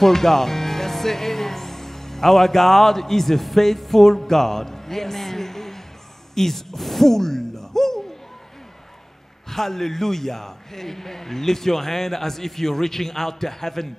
faithful God. Yes, it is. Our God is a faithful God. Amen. Is full. Hallelujah. Lift your hand as if you're reaching out to heaven.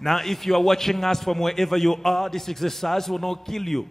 Now, if you are watching us from wherever you are, this exercise will not kill you.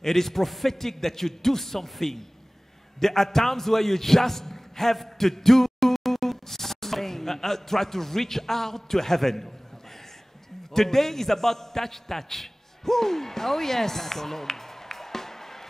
It is prophetic that you do something. There are times where you just have to do, something. uh, uh, try to reach out to heaven. Today is about touch, touch. Oh, yes. Don't.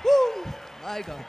Woo! My God.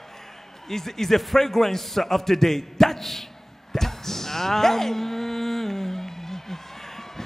Is is a fragrance of today. Touch. touch. Um,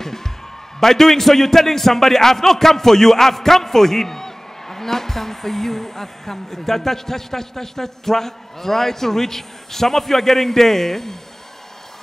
by doing so, you're telling somebody, I've not come for you, I've come for him. I've not come for you, I've come for Touch, you. touch, touch, touch, touch, touch. Try, try to reach. Some of you are getting there.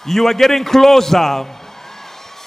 You are getting closer.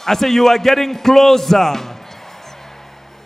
I say, you are getting closer.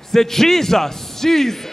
Say, Jesus, Jesus.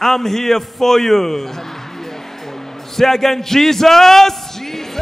I'm here for you. I'm here for you. Say again, Jesus, Jesus.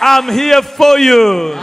I'm here for you. Here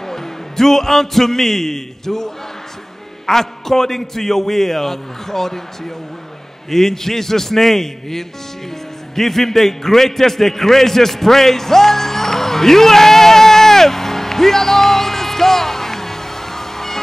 for you. Do unto me Do unto me according to your will. according to your will. In Jesus' name. In Jesus' Name. Give him the greatest, the craziest praise. Hallelujah. You have! He alone is God.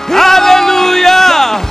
Hallelujah!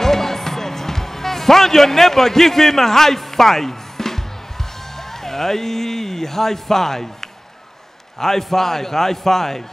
Nobody said. Found your neighbor, give him a high five. Aye, high five. High five, high five.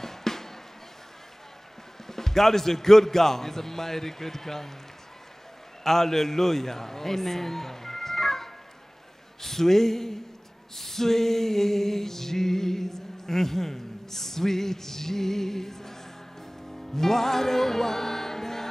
God is a good God. He's a mighty good God. Hallelujah. Amen. Sweet, sweet. Jesus. Mhm. Sweet Jesus. What a wonder.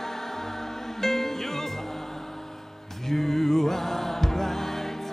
You are. You are bright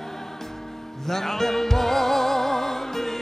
than the morning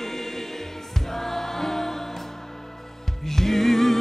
star. You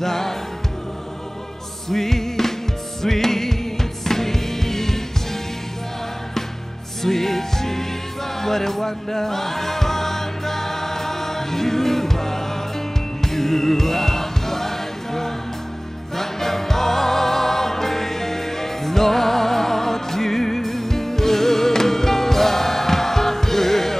than Sweet, sweet, sweet sweet Jesus, what a wonder. You are, you are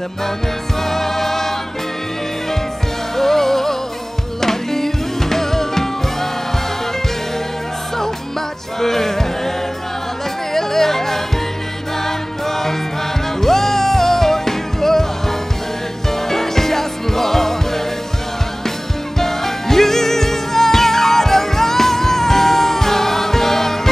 the morning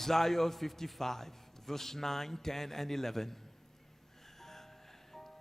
Isaiah 55, verse 9, 10, and 11.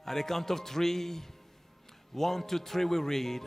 At the count of three, one, two, three, we read.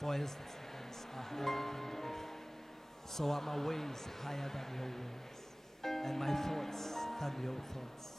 For his descendants are higher than the earth. So are my ways higher than your ways, and my thoughts than your thoughts.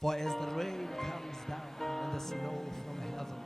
For as the rain comes down and the snow from heaven,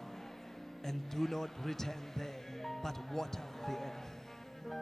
and do not return there, but water the earth,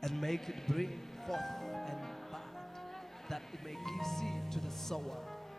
and make it bring forth seed to the sower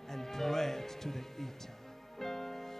and bread to the eater.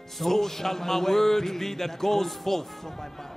So shall my word be that goes forth. from my mouth.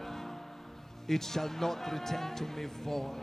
It shall not return to me void,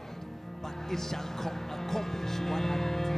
but it shall com- accomplish what I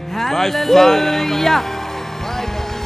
please. By fire. Hallelujah. My God.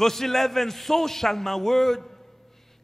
Verse 11 So shall my word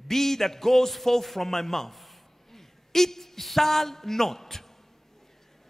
be that goes forth from my mouth. It shall not.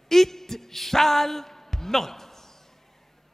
It shall not.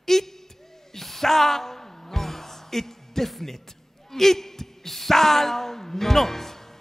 It shall not. It definite. It shall not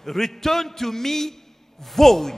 return to me void.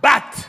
But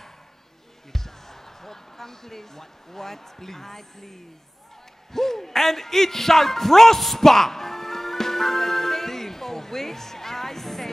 what I please. and it shall prosper.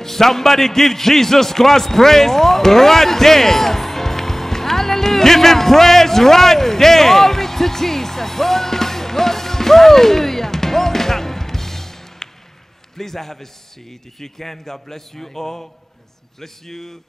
Somebody give Jesus Christ praise Glory right there. Hallelujah. Give him praise right there. Glory to Jesus. Hallelujah. Please, I have a seat. If you can, God bless you all. Bless you.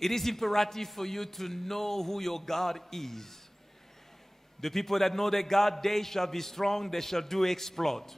It is imperative for you to know who your God is. The people that know their God, they shall be strong, they shall do exploit.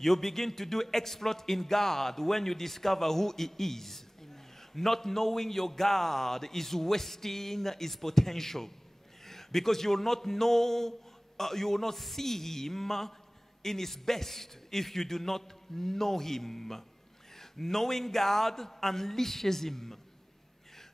You begin to do exploit in God when you discover who He is. Not knowing your God is wasting His potential because you will not know, uh, you will not see Him in His best if you do not know Him. Knowing God unleashes Him.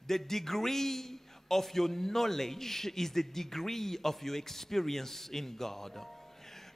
The degree of your knowledge is the degree of your experience in God.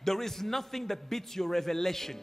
There is nothing that beats your revelation.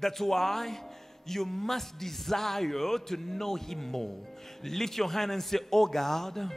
That's why you must desire to know Him more. Lift your hand and say, Oh God,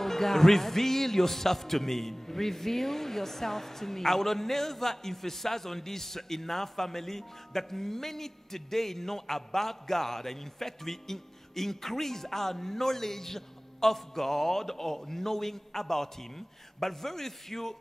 Oh God, reveal yourself to me. reveal yourself to me. I will never emphasize on this in our family that many today know about God, and in fact, we in- increase our knowledge of God or knowing about Him, but very few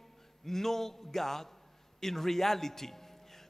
know God in reality.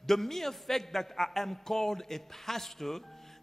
The mere fact that I am called a pastor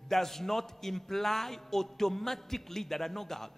does not imply automatically that I know God.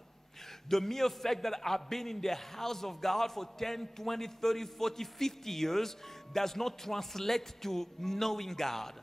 The mere fact that I've been in the house of God for 10, 20, 30, 40, 50 years does not translate to knowing God.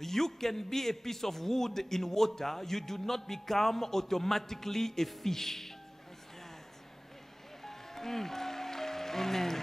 You can be a piece of wood in water, you do not become automatically a fish. Amen.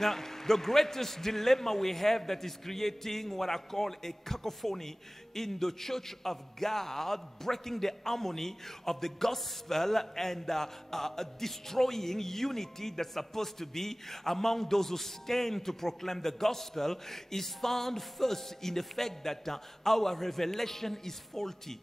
Now, the greatest dilemma we have that is creating what I call a cacophony in the church of God, breaking the harmony of the gospel and uh, uh, destroying unity that's supposed to be among those who stand to proclaim the gospel, is found first in the fact that uh, our revelation is faulty.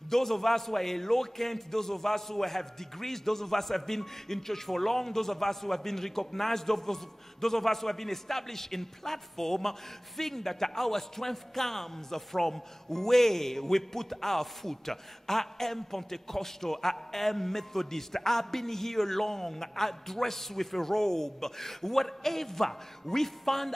Those of us who are eloquent, those of us who have degrees, those of us who have been in church for long, those of us who have been recognized, those, of us who have been established in platform, think that our strength comes from where we put our foot. I am Pentecostal, I am Methodist, I've been here long, I dress with a robe. Whatever, we find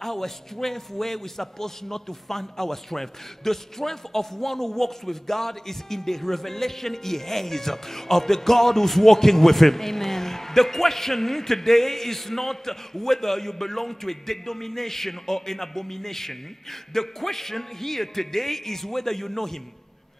our strength where we're supposed not to find our strength. The strength of one who walks with God is in the revelation he has of the God who's walking with him. Amen. The question today is not whether you belong to a denomination or an abomination. The question here today is whether you know him.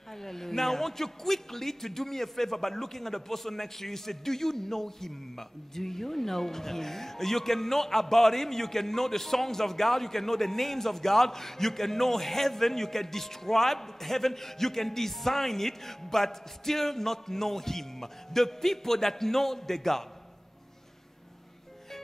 Hallelujah. Now, I want you quickly to do me a favor by looking at the person next to you. Say, Do you know him? Do you know him? You can know about him. You can know the songs of God. You can know the names of God. You can know heaven. You can describe heaven. You can design it, but still not know him. The people that know the God,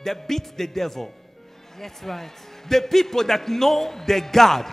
they beat the devil. That's right. The people that know the God,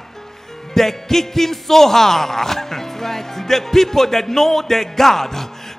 they kick him so hard. Right. The people that know their God,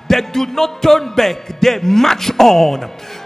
that do not turn back, they march on.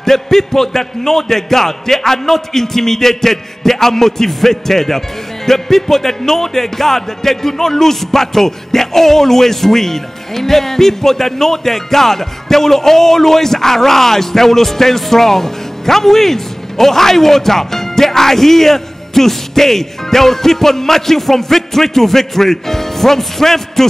The people that know their God, they are not intimidated, they are motivated. The people that know their God, they do not lose battle, they always win. Amen. The people that know their God, they will always arise, they will stand strong. Come winds or high water, they are here to stay. They will keep on marching from victory to victory, from strength to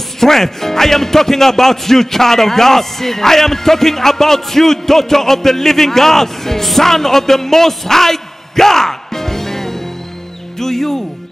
strength. I am talking about you, child of I God. I am talking about you, daughter of the living I God, son of the most high God. Amen. Do you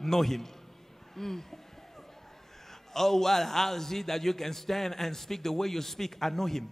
know him? Mm. Oh, well, how is it that you can stand and speak the way you speak? I know him.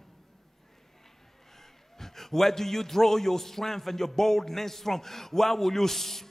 Where do you draw your strength and your boldness from? Where will you speak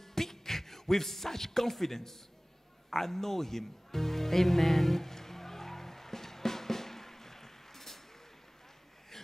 with such confidence? I know him. Amen.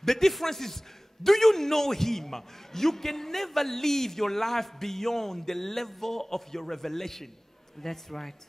The difference is do you know him? You can never live your life beyond the level of your revelation. That's right.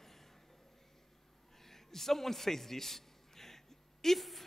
Someone says this if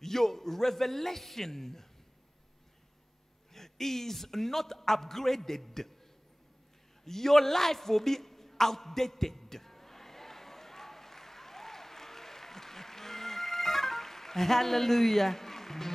your revelation is not upgraded, your life will be outdated. Hallelujah.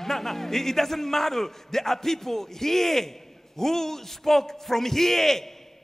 No, no, it, it doesn't matter. There are people here who spoke from here.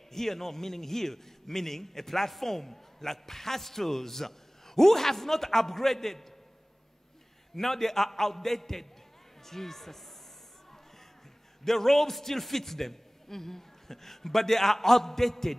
Here, no, meaning here, meaning a platform like pastors who have not upgraded. Now they are outdated. Jesus. The robe still fits them, mm-hmm. but they are outdated.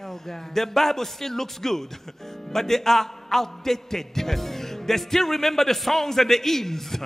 Oh God. The Bible still looks good, but they are outdated. They still remember the songs and the hymns,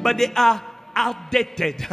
but they are outdated.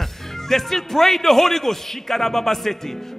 They still pray the Holy Ghost,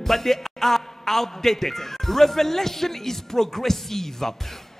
but they are outdated. Revelation is progressive.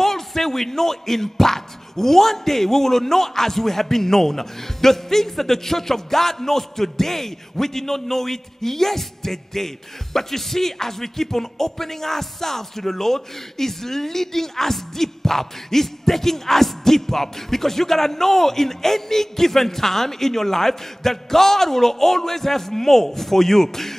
Paul said we know in part. One day we will know as we have been known. The things that the church of God knows today, we did not know it yesterday. But you see, as we keep on opening ourselves to the Lord, is leading us deeper. He's taking us deeper. Because you gotta know in any given time in your life that God will always have more for you.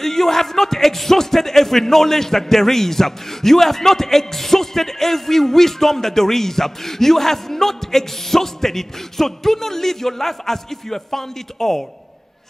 You have not exhausted every knowledge that there is. You have not exhausted every wisdom that there is. You have not exhausted it. So do not live your life as if you have found it all.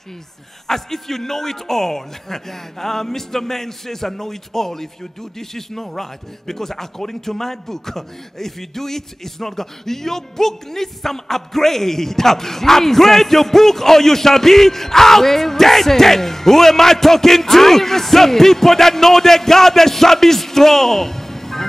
Jesus. As if you know it all. Uh, Mr. Man says, I know it all. If you do this, it's not right. Because according to my book, if you do it, it's not good. Your book needs some upgrade. Upgrade your book or you shall be outdated. Who am I talking to? I The people that know their God, they shall be strong.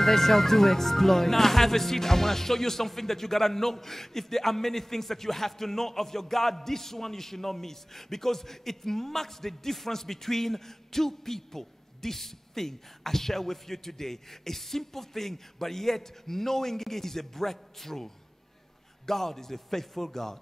And they shall do exploits. Now have a seat. I want to show you something that you gotta know. If there are many things that you have to know of your God, this one you should not miss because it marks the difference between two people. This thing I share with you today, a simple thing, but yet knowing it is a breakthrough. God is a faithful God.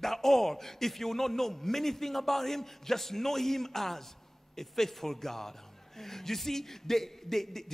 That all, if you will not know many things about Him, just know Him as a faithful God. Mm-hmm. You see, the, the, the,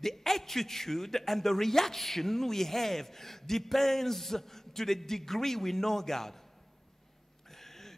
the attitude and the reaction we have depends to the degree we know God.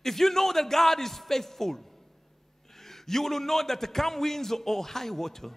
If you know that God is faithful, you will know that the come winds or high water,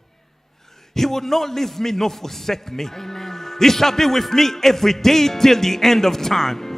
He will not leave me nor forsake me. Amen. He shall be with me every day till the end of time.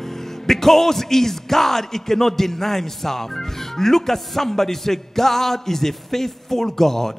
Because He's God, He cannot deny Himself. Look at somebody say, God is a faithful God.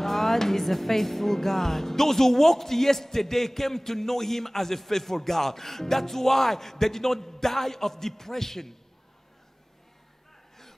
God is a faithful God. Those who walked yesterday came to know Him as a faithful God. That's why they did not die of depression.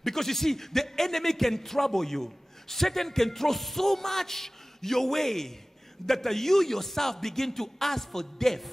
Because you see, the enemy can trouble you. Satan can throw so much your way that you yourself begin to ask for death.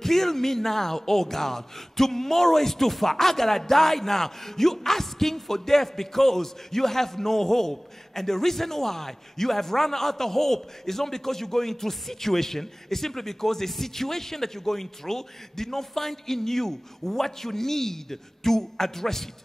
Kill me now, oh God. Tomorrow is too far. I gotta die now. You asking for death because you have no hope. And the reason why you have run out of hope is not because you're going through situation. It's simply because the situation that you're going through did not find in you what you need to address it.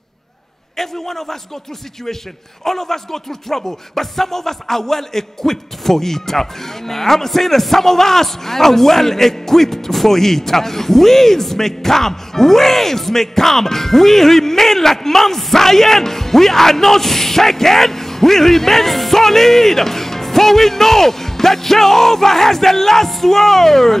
Every one of us go through situation. All of us go through trouble, but some of us are well equipped for it. I'm saying that some of us I are well it. equipped for it. Winds may come, waves may come. We remain like Mount Zion. We are not shaken. We remain solid, for we know that Jehovah has the last word.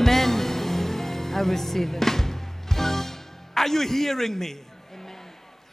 Amen. I receive it. Are you hearing me?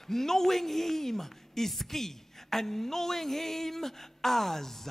Knowing Him is key, and knowing Him as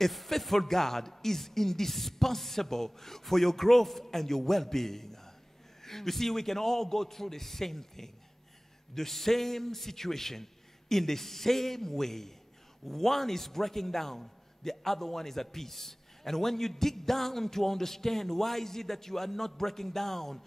a faithful God is indispensable for your growth and your well being. You see, we can all go through the same thing, the same situation, in the same way. One is breaking down, the other one is at peace. And when you dig down to understand why is it that you are not breaking down,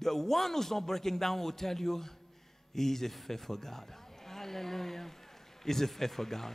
the one who's not breaking down will tell you he is a faithful God. Hallelujah. He's a faithful God.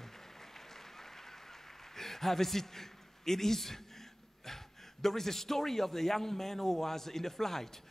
Have a seat. It is. There is a story of the young man who was in the flight.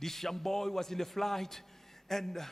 This young boy was in the flight, and uh,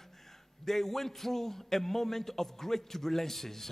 they went through a moment of great turbulences.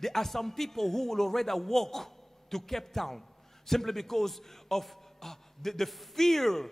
There are some people who will already walk to Cape Town simply because of uh, the, the fear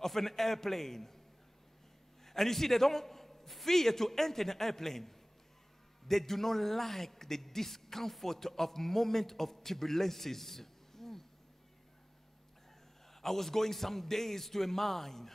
of an airplane. And you see, they don't fear to enter an airplane. They do not like the discomfort of moment of turbulences. I was going some days to a mine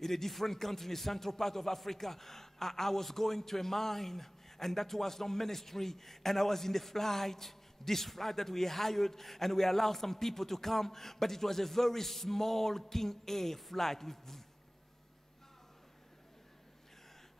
in a different country in the central part of Africa. I, I was going to a mine, and that was no ministry. And I was in the flight, this flight that we hired, and we allowed some people to come, but it was a very small King Air flight.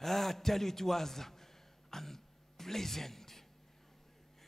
I tell you, it was unpleasant.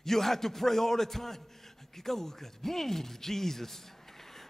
You had to pray all the time. Jesus.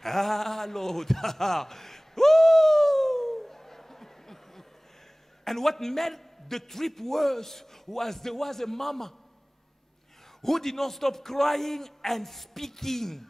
Ah, Lord. And what made the trip worse was there was a mama who did not stop crying and speaking.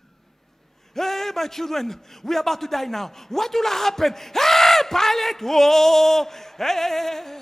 Hey, my children, we're about to die now. What will happen? Hey, pilot! Whoa! Hey!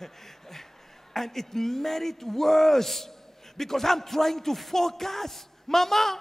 And it made it worse because I'm trying to focus. Mama!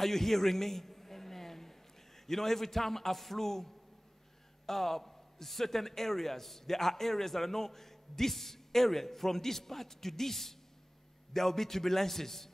Are you hearing me? Amen. You know, every time I flew uh, certain areas, there are areas that I know this area, from this part to this, there will be turbulences.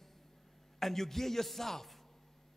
And you gear yourself.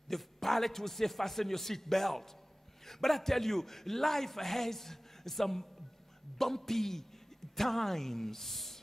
The pilot will say, fasten your seat belt. But I tell you, life has some bumpy times.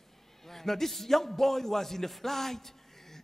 Now, this young boy was in the flight,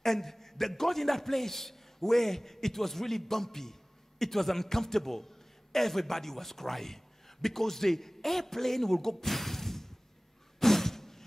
and they got in that place where it was really bumpy, it was uncomfortable. Everybody was crying because the airplane will go.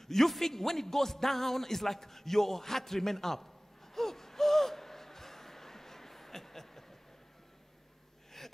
You think when it goes down, it's like your heart remain up.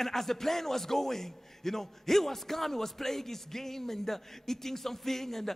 And as the plane was going, you know, he was calm, he was playing his game and uh, eating something. And uh,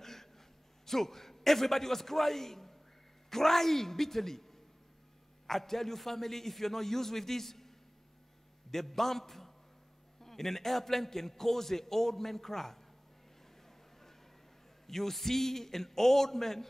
so everybody was crying, crying bitterly. I tell you, family, if you're not used with this, the bump in an airplane can cause an old man cry. You see an old man.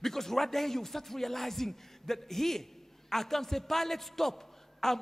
because right there you start realizing that here, I can't say, pilot, stop. I'm,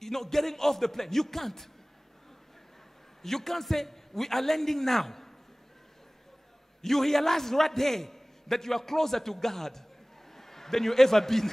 you know, getting off the plane. You can't. You can't say, we are landing now. You realize right there that you are closer to God than you ever been.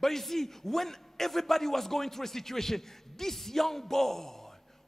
but you see, when everybody was going through a situation, this young boy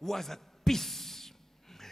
was at peace.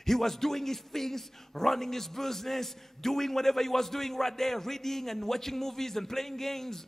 He was doing his things, running his business, doing whatever he was doing right there, reading and watching movies and playing games.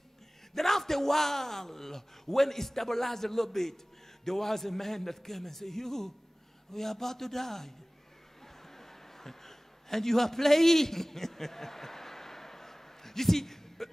Then after a while, when he stabilized a little bit, there was a man that came and said, You, we are about to die. and you are playing. you see,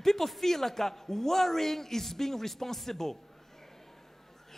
people feel like uh, worrying is being responsible.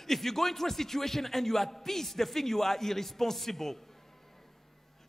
If you go into a situation and you are at peace, they think you are irresponsible.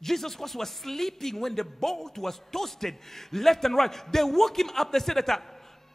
Jesus Christ was sleeping when the boat was toasted left and right. They woke him up. They said that, uh,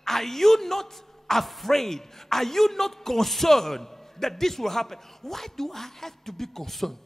Are you not afraid? Are you not concerned that this will happen? Why do I have to be concerned?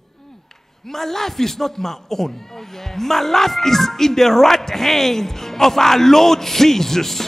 My life is not my own. Oh, yes. My life is in the right hand of our Lord Jesus.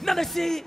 Now they say,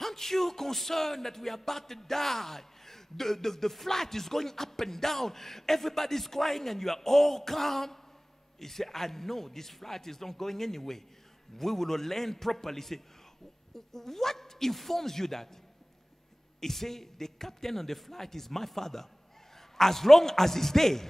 Aren't you concerned that we are about to die? The, the, the flight is going up and down. Everybody's crying and you are all calm. He said, I know this flight is not going anywhere. We will land properly. He said, What informs you that? He said, The captain on the flight is my father. As long as he's there,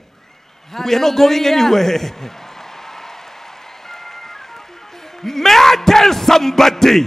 we are not going anywhere. May I tell somebody,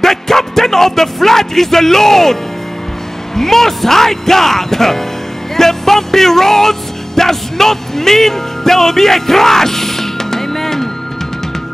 the captain of the flight is the Lord, Most High God. The bumpy roads does not mean there will be a crash. Amen.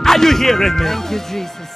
Are you hearing me? Thank you, Jesus.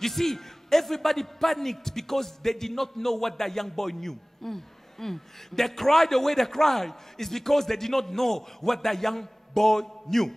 You see, everybody panicked because they did not know what that young boy knew. Mm, mm. They cried the way they cried is because they did not know what that young boy knew.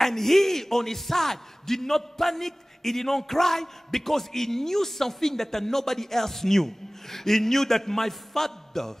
And he, on his side, did not panic. He did not cry because he knew something that nobody else knew. He knew that my father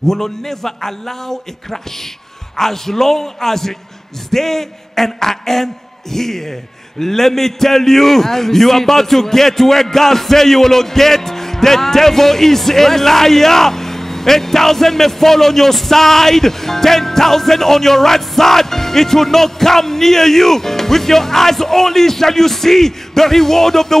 will never allow a crash as long as it's there and I am here. Let me tell you, you are about to word. get where God said you will get. The I devil is a liar. A thousand may fall on your side, ten thousand on your right side. It will not come near you. With your eyes only shall you see the reward of the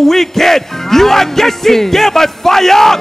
wicked. You are ah, getting there by fire,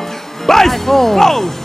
by force.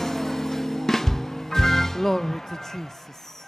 Glory to Jesus.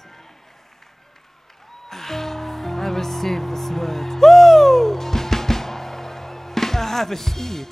I receive this word. Woo! I have a seed.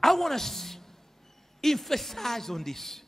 I want to emphasize on this.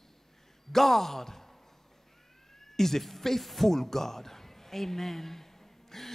God is a faithful God. Amen.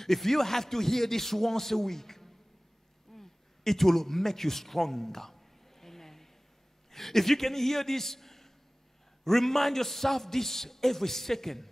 If you have to hear this once a week, it will make you stronger. Amen. If you can hear this, remind yourself this every second.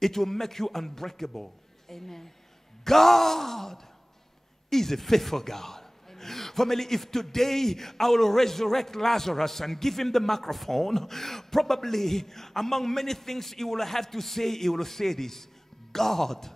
It will make you unbreakable. Amen. God is a faithful God. Family, if today I will resurrect Lazarus and give him the microphone, probably among many things he will have to say, he will say this God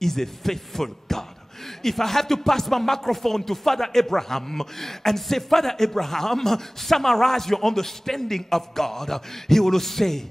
is a faithful God. If I have to pass my microphone to Father Abraham and say, Father Abraham, summarize your understanding of God, he will say,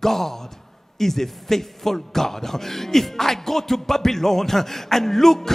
God is a faithful God. If I go to Babylon and look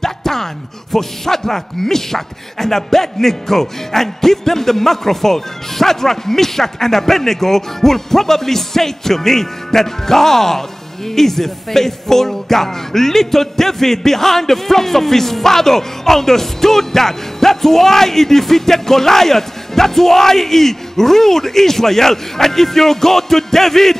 that time for Shadrach, Meshach, and Abednego and give them the microphone, Shadrach, Meshach, and Abednego will probably say to me that God is a faithful God. Little David behind the flocks of his father understood that. That's why he defeated Goliath. That's why he ruled Israel. And if you go to David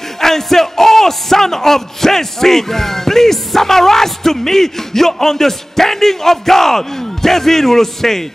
and say, Oh, son of Jesse, Oh, please summarize to me your understanding of God, mm. David will say,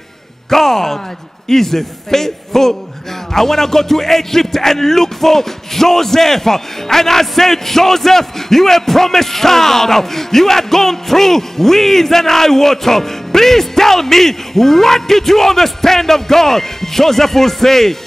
God, God is a faithful. God. I want to go to Egypt and look for Joseph. And I say, Joseph, you a promised oh, child. You had gone through winds and high water. Please tell me, what did you understand of God? Joseph will say,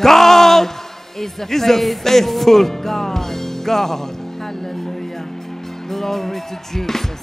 God, is a is a faithful, faithful God. God. Hallelujah. Glory to Jesus.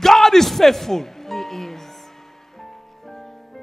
God is faithful. He is.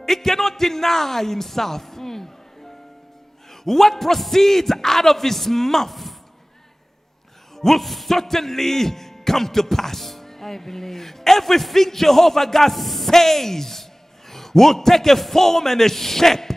He cannot deny himself. Hmm. What proceeds out of his mouth will certainly come to pass. I believe. Everything Jehovah God says will take a form and a shape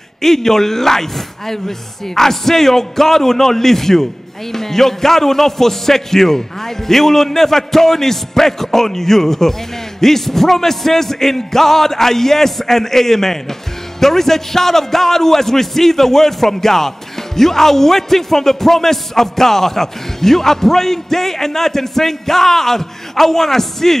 in your life. I receive. I say your God will not leave you. Amen. Your God will not forsake you. He will never turn his back on you. Amen. His promises in God are yes and amen. There is a child of God who has received a word from God. You are waiting from the promise of God. You are praying day and night and saying, God, I want to see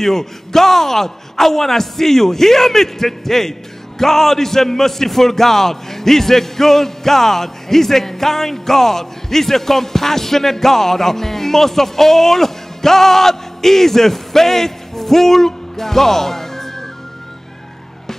you. God, I want to see you. Hear me today. God is a merciful God. He's a good God. He's a kind God. He's a compassionate God. Amen. Most of all, God is a faithful God.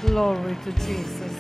Glory to Jesus.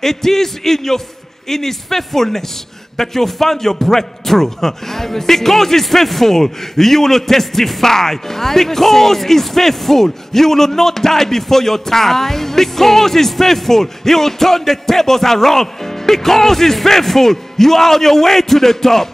It is in your in his faithfulness that you'll find your breakthrough. Because he's faithful, you will testify. I because he's faithful, you will not die before your time. Because he's faithful, he will turn the tables around. Because he's faithful, you are on your way to the top.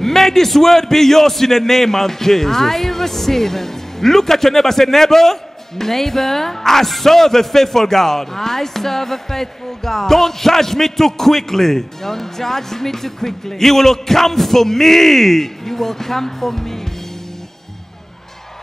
May this word be yours in the name of Jesus. I receive it. Look at your neighbor, say, neighbor, Neighbor, I serve a faithful God. I serve a faithful God. Don't judge me too quickly. Don't judge me too quickly. He will come for me. You will come for me.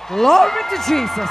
Glory to Jesus.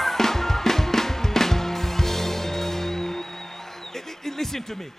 Listen to me.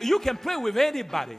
You can play with anybody.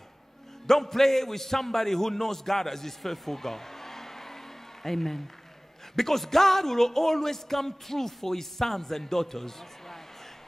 Don't play with somebody who knows God as his faithful God. Amen. Because God will always come through for his sons and daughters,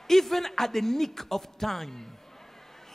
even at the nick of time.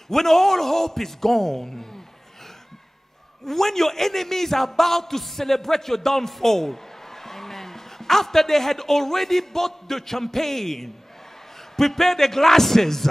When all hope is gone, mm. when your enemies are about to celebrate your downfall, Amen. after they had already bought the champagne, prepare the glasses,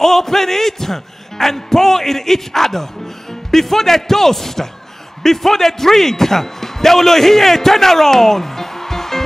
open it, and pour in each other. Before they toast, before they drink, they will hear a turnaround.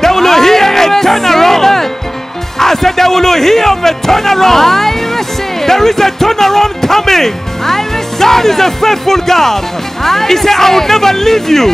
They will I hear a turnaround. I said they will hear of a turnaround. I receive. There is a turnaround coming. I receive. God is a faithful God. I He said, I will never leave you,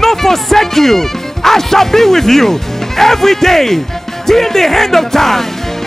nor forsake you. I shall be with you every day till the end of time.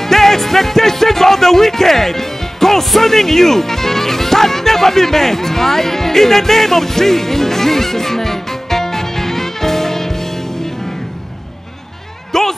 The expectations of the wicked concerning you shall never be met. In the name of Jesus. In Jesus' name.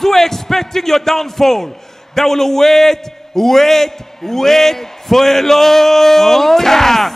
Who are expecting your downfall, they will wait, wait, wait for a long Oh, time.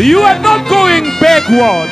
You are not going backward.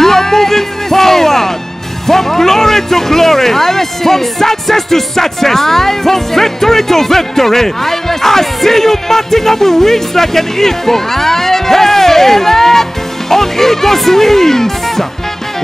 You are moving forward. From Oh. glory to glory. From success to success. From victory to victory. I I see you mounting up with wings like an eagle. Hey! On eagle's wings.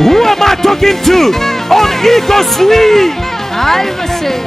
Who am I talking to? On eagle's wings. I receive.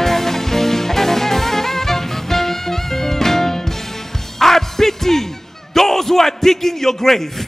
I pity those who are digging your grave,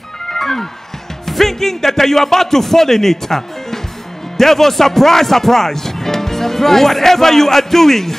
thinking that you are about to fall in it. Devil, surprise, surprise. Surprise. Whatever surprise. you are doing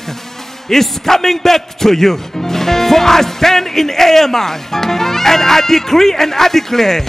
is coming back to you. For I stand in AMI and I decree and I declare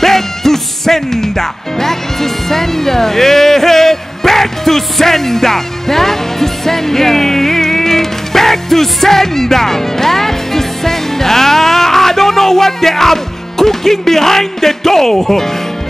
back to sender. Back to sender. Yeah, back to sender. Back to sender. Mm, back to sender. Back to sender. Ah, I don't know what they are cooking behind the door,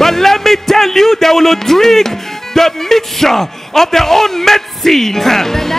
but let me tell you, they will drink the mixture of their own medicine. Ah,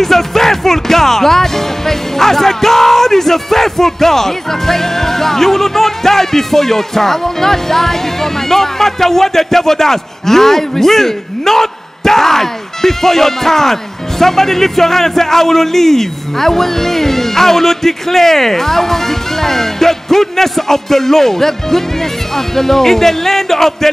is a faithful God. God is a faithful I said, God. God is a faithful God. He's a faithful God. You will not die before your time. I will not die before my No time. matter what the devil does, you will not die Die before your time. time. Somebody lift your hand and say, I will live. I will live. I will declare I will declare the goodness of the Lord the goodness of the Lord in the land of the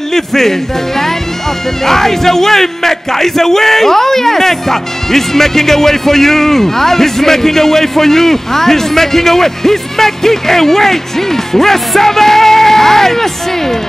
living. in living. the land of the Ah, he's a way maker. He's a way Oh, yes. maker. He's making a way for you. He's making a way for you. I He's making a way. He's making a way. Jesus. Receive I it. receive.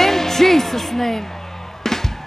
In Jesus'.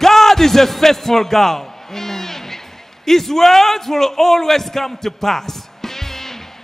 God is a faithful God. Amen. His words will always come to pass.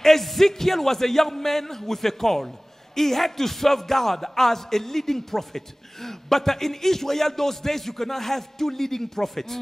Ezekiel was a young man with a call. He had to serve God as a leading prophet. But uh, in Israel, those days, you cannot have two leading prophets.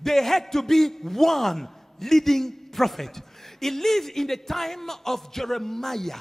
There had to be one leading prophet. He lived in the time of Jeremiah.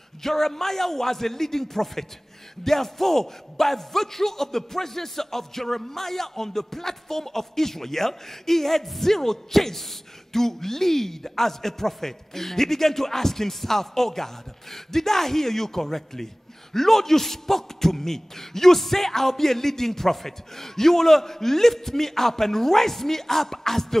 Jeremiah was a leading prophet. Therefore, by virtue of the presence of Jeremiah on the platform of Israel, he had zero chance to lead as a prophet. He began to ask himself, Oh God, did I hear you correctly? Lord, you spoke to me. You say I'll be a leading prophet. You will uh, lift me up and raise me up as the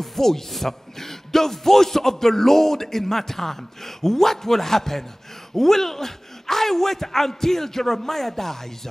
voice, the voice of the Lord in my time. What will happen? Will I wait until Jeremiah dies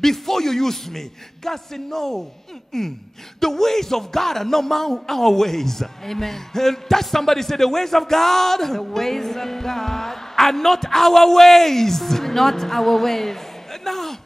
before you use me? God said, No. Mm-mm. The ways of God are not my, our ways. Amen. And touch somebody say, The ways of God The ways of God are not our ways. not our ways. Now,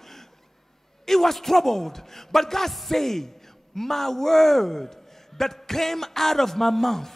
he was troubled. But God said, My word that came out of my mouth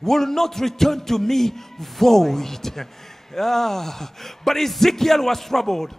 will not return to me void. Ah, but Ezekiel was troubled.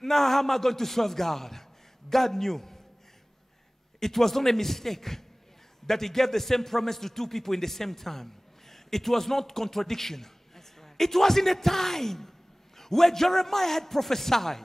Now, how am I going to serve God? God knew. It was not a mistake that he gave the same promise to two people in the same time. It was not contradiction. It was in a time where Jeremiah had prophesied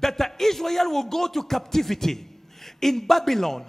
that the Israel will go to captivity in Babylon.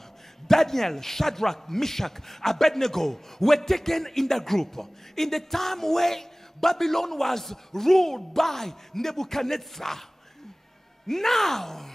Daniel, Shadrach, Meshach, Abednego were taken in that group. In the time where Babylon was ruled by Nebuchadnezzar. Now,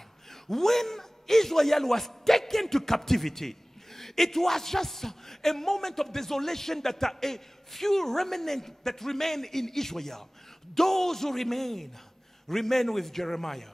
when Israel was taken to captivity, it was just a moment of desolation that uh, a few remnant that remain in Israel, those who remain, remain with Jeremiah.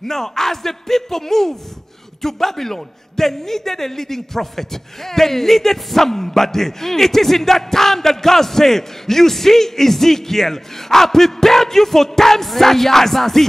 Now, as the people move to Babylon, they needed a leading prophet. They needed somebody. Hmm. It is in that time that God said, You see, Ezekiel, I prepared you for times such as this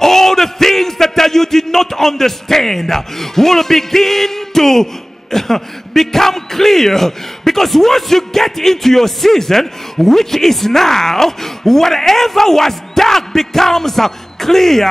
all the things that, that you did not understand will begin to become clear. Because once you get into your season which is now whatever was dark becomes uh, clear.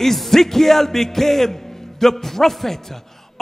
Ezekiel became the prophet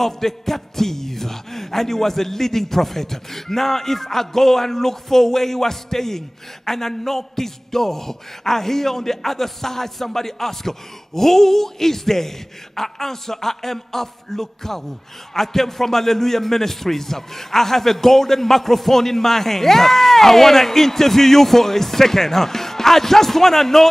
of the captive and he was a leading prophet. Now if i go and look for where he was staying and i knock his door i hear on the other side somebody ask who is there? I answer i am Alph Lukau i came from hallelujah ministries. I have a golden microphone in my hand. I want to interview you for a second. I just want to know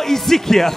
ezekiel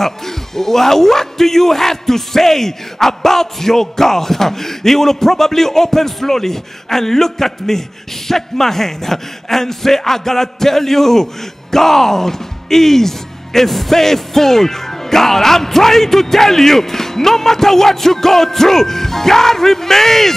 what do you have to say about your god? He will probably open slowly and look at me, shake my hand, and say, I gotta tell you, God is a faithful God. I'm trying to tell you, no matter what you go through, God remains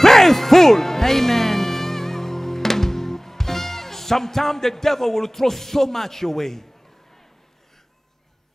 faithful. Amen. Sometimes the devil will throw so much away.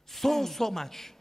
So, so much.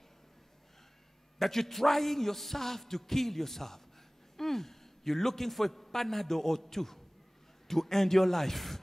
That you're trying yourself to kill yourself. Hmm. You're looking for a panado or two to end your life.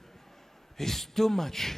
It's too much.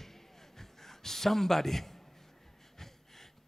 Somebody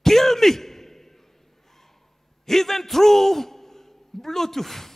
kill me. Even through Bluetooth.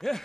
Yeah.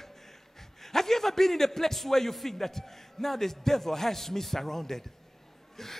Have you ever been in a place where you think that now the devil has me surrounded?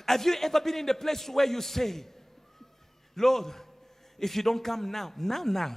Have you ever been in a place where you say, Lord, if you don't come now, now, now,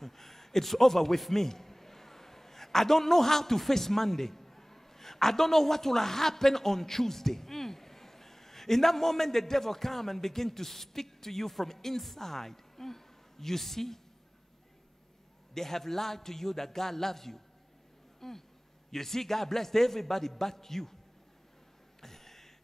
it's over with me. I don't know how to face Monday. I don't know what will happen on Tuesday. Mm. In that moment, the devil come and begin to speak to you from inside. Mm. You see, they have lied to you that God loves you. Mm. You see, God blessed everybody but you.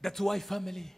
That's why, family,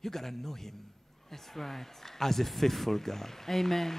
you gotta know Him That's right. as a faithful God. Amen.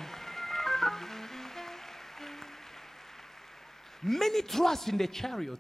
Many trust in the chariot,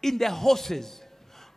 in the horses,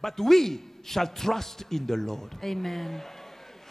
but we shall trust in the Lord. Amen.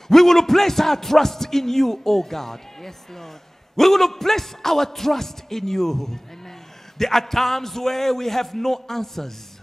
We will place our trust in you, O God. Yes, Lord. We will place our trust in you. Amen. There are times where we have no answers.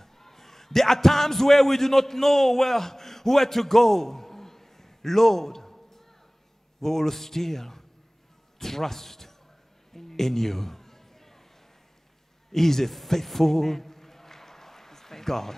There are times where we do not know where, where to go. Lord, we will still trust in you. He is a faithful He's faithful. God.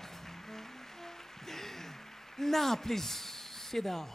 Now, please sit down.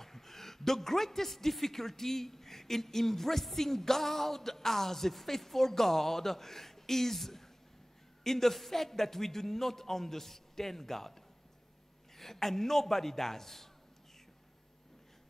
The greatest difficulty in embracing God as a faithful God is in the fact that we do not understand God. And nobody does.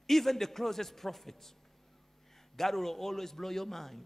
Even the closest prophets. God will always blow your mind.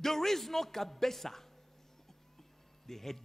There is no cabeza, the head,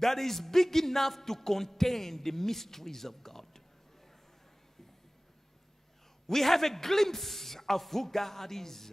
that is big enough to contain the mysteries of God. We have a glimpse of who God is.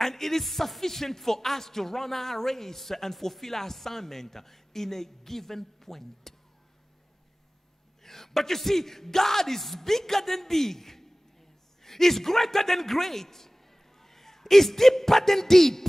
And it is sufficient for us to run our race and fulfill our assignment in a given point. But you see, God is bigger than big, He's greater than great, He's deeper than deep,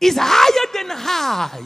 is higher than high.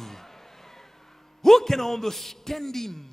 Who can understand Him?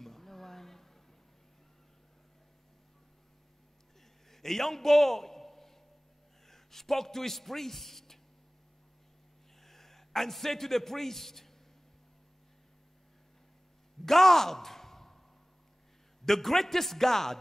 A young boy spoke to his priest and said to the priest, God, the greatest God,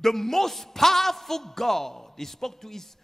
the most powerful God, he spoke to his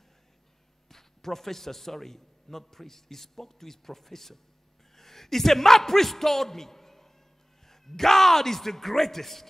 professor, sorry, not priest, he spoke to his professor. He said, My priest told me, God is the greatest.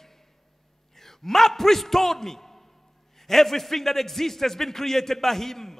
My priest told me, Everything that exists has been created by him.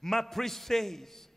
My priest says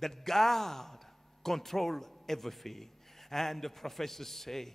that God controls everything. And the professors say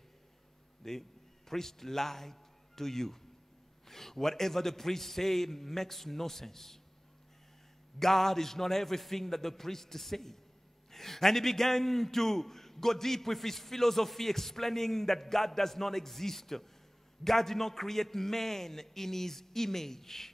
the priest lied to you. Whatever the priest say makes no sense. God is not everything that the priest say. And he began to go deep with his philosophy, explaining that God does not exist. God did not create man in his image,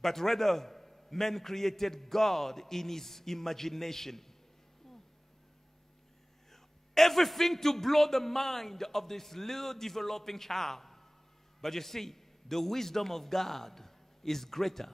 but rather, man created God in his imagination. Everything to blow the mind of this little developing child. But you see, the wisdom of God is greater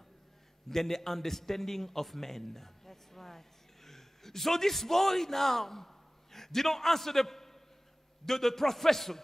than the understanding of man. That's right. So this boy now did not answer the, the, the professor.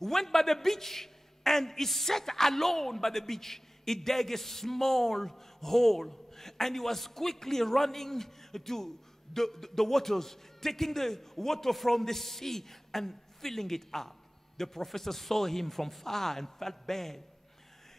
Went by the beach and he sat alone by the beach. He dug a small hole and he was quickly running to the, the, the waters, taking the water from the sea and filling it up. The professor saw him from far and felt bad.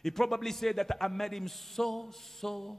He probably said that I made him so, so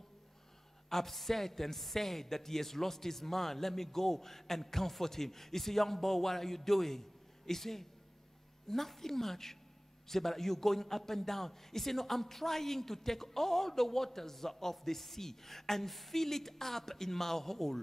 upset and sad that he has lost his mind. Let me go and comfort him. He said, Young boy, what are you doing? He said, Nothing much. He said, But you're going up and down. He said, No, I'm trying to take all the waters of the sea and fill it up in my hole.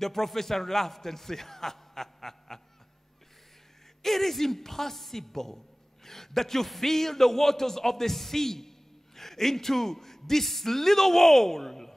The professor laughed and said, It is impossible that you fill the waters of the sea into this little wall.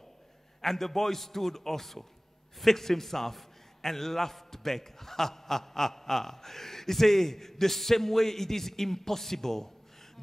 And the boy stood also, fixed himself, and laughed back. Ha ha. He said, The same way it is impossible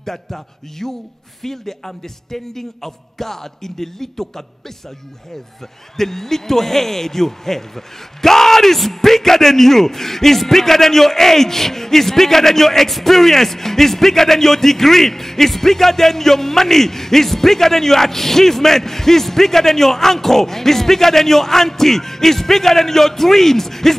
that uh, you feel the understanding of God in the little cabeza you have, the little head you have. God is bigger than you. He's bigger than your age. He's bigger than your experience. He's bigger than your degree. He's bigger than your money. He's bigger than your achievement. He's bigger than your uncle. He's bigger than your auntie. He's bigger than your dreams. He's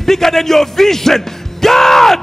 bigger than your vision. God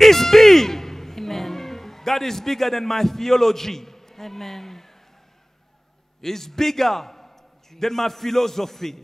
is big. God is bigger than my theology. Amen. He's bigger than my philosophy.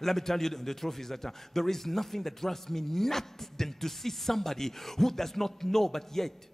Let me tell you the, the truth is that uh, there is nothing that drives me not than to see somebody who does not know but yet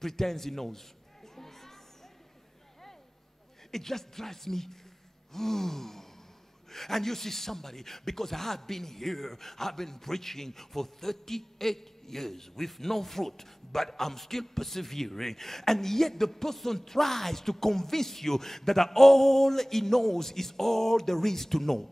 pretends he knows. It just drives me. And you see somebody, because I've been here, I've been preaching for 38 years with no fruit, but I'm still persevering. And yet the person tries to convince you that all he knows is all there is to know.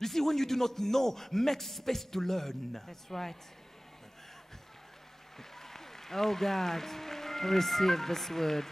You see, when you do not know, make space to learn. That's right. Oh God, receive this word.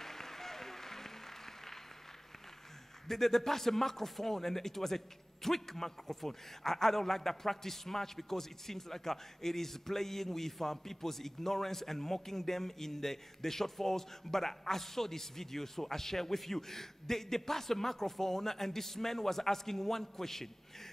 They, they, they passed a microphone and it was a trick microphone. I, I don't like that practice much because it seems like uh, it is playing with uh, people's ignorance and mocking them in the, the shortfalls. But I, I saw this video, so I share with you. They, they passed a microphone and this man was asking one question.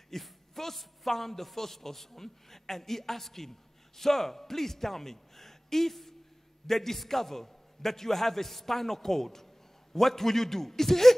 He first found the first person and he asked him, Sir, please tell me, if they discover that you have a spinal cord, what will you do? He said, Hey,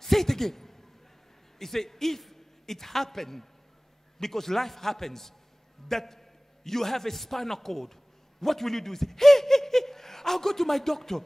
Say it again. He said, if it happened, because life happens, that you have a spinal cord, what will you do? Hey, hey, hey, I'll go to my doctor.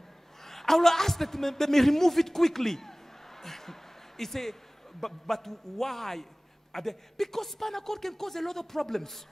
I will ask that they may remove it quickly. he said, but, but why? Because spinal cord can cause a lot of problems.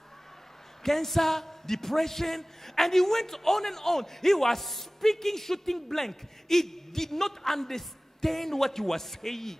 Cancer, depression, and he went on and on. He was speaking, shooting blank. He did not understand what you were saying.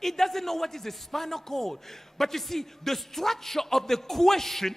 He doesn't know what is a spinal cord. But you see, the structure of the question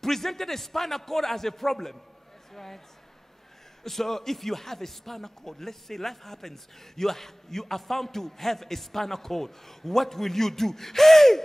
presented a spinal cord as a problem. That's right. So if you have a spinal cord, let's say life happens, you are, you are found to have a spinal cord. What will you do? Hey!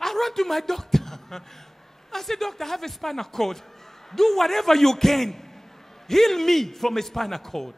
I run to my doctor. I say, Doctor, I have a spinal cord. Do whatever you can. Heal me from a spinal cord.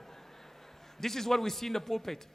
This is what we see in the pulpit.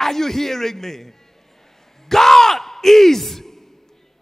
Are you hearing me? God is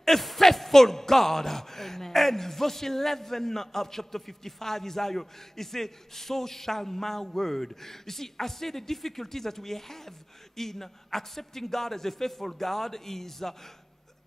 a faithful God. Amen. And verse 11 of chapter 55 Isaiah, it says, So shall my word. You see, I say the difficulties that we have in accepting God as a faithful God is uh,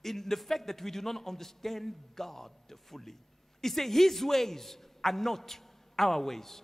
in the fact that we do not understand God fully. He said, His ways are not our ways.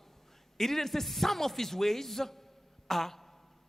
He didn't say some of His ways are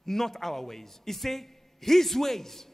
not our ways. He said, His ways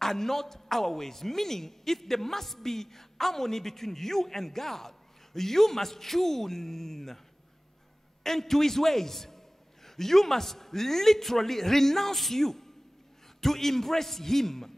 are not our ways. Meaning, if there must be harmony between you and God, you must tune into His ways. You must literally renounce you to embrace Him.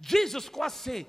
Jesus Christ said,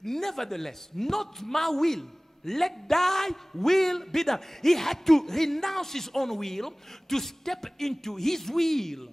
Nevertheless, not my will, let thy will be done. He had to renounce his own will to step into his will.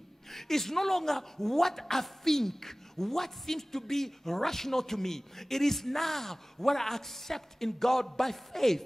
It's no longer what I think, what seems to be rational to me. It is now what I accept in God by faith.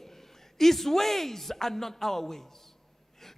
His ways are not our ways.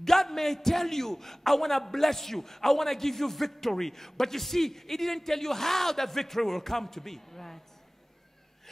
God may tell you, I want to bless you, I want to give you victory. But you see, He didn't tell you how that victory will come to be. Right.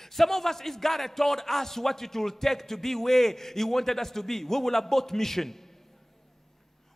Some of us, if God had told us what it will take to be where He wanted us to be, we will abort mission.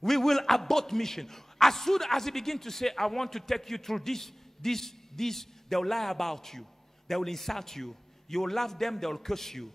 We will abort mission. As soon as He begins to say, I want to take you through this, this, this, they'll lie about you. They will insult you. You will love them, they will curse you.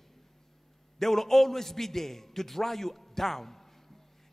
They will always be there to draw you down.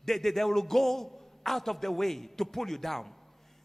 They, they, they will go out of their way to pull you down.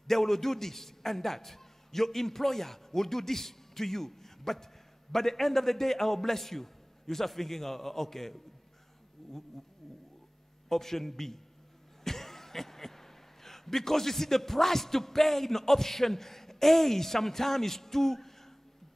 They will do this and that. Your employer will do this to you. But by the end of the day, I will bless you. You start thinking, uh, uh, okay, option B. because you see, the price to pay in option A sometimes is too,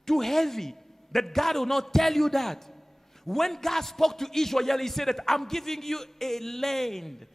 too heavy. that God will not tell you that. When God spoke to Israel, He said that I'm giving you a land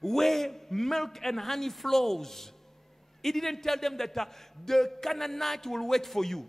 where milk and honey flows. He didn't tell them that uh, the Canaanite will wait for you,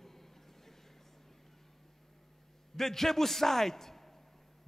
the Jebusite,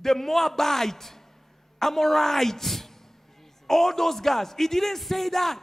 the Moabite, Amorite, all those guys. He didn't say that.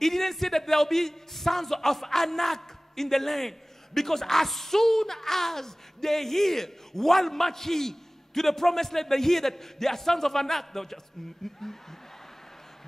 He didn't say that there will be sons of Anak in the land. Because as soon as they hear, while marching to the promised land, they hear that they are sons of Anak, they'll just mm, mm, mm,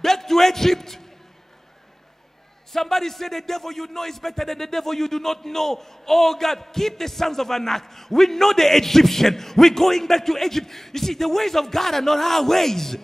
back to Egypt. Somebody say the devil you know is better than the devil you do not know. Oh God, keep the sons of Anak. We know the Egyptian. We're going back to Egypt. You see, the ways of God are not our ways.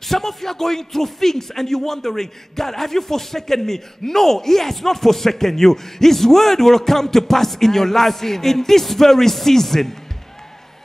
Some of you are going through things and you're wondering, God, have you forsaken me? No, He has not forsaken you. His word will come to pass in I your life receive in this very season.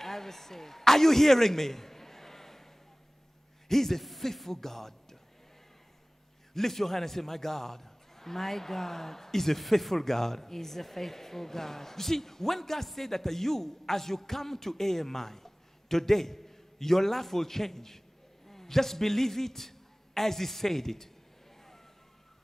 I. Are you hearing me? He's a faithful God. Lift your hand and say, My God My God is a faithful God. is a faithful God. You see, when God said that you, as you come to AMI today, your life will change. Just believe it as He said it.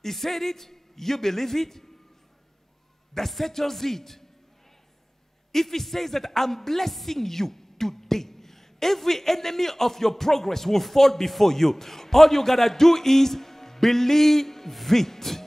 He said it, you believe it, that settles it. If He says that I'm blessing you today, every enemy of your progress will fall before you. All you gotta do is believe it.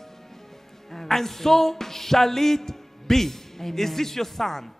And so shall it be. Amen. Is this your son?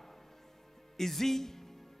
Is he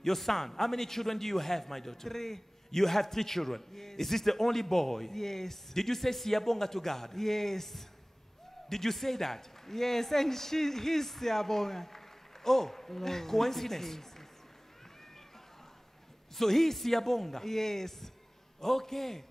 your son? How many children do you have, my daughter? Three. You have three children. Is this the only boy? Yes. Did you say Siyabonga to God? Yes. Did you say that? Yes. And she, he's Siyabonga. Oh, to coincidence. Jesus. So he is Siyabonga. Yes. Okay.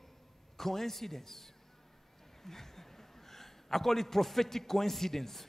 Coincidence. I call it prophetic coincidence.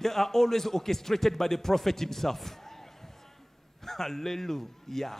They are always orchestrated by the prophet himself. Hallelujah.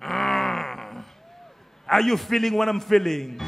Ah. Are you feeling what I'm feeling?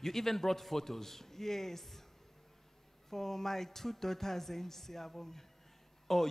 You even brought photos. Yes. For my two daughters in Siyabonga. Oh,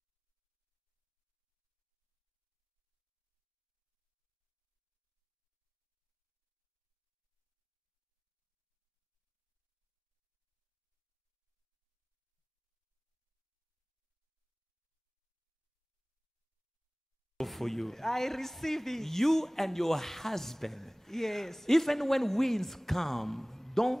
for you. I receive it. You and your husband Yes. Even when winds come, don't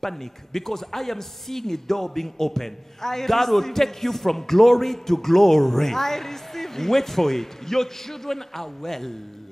panic because I am seeing a door being opened. I God will take it. you from glory to glory. I receive it. Wait for it. Your children are well.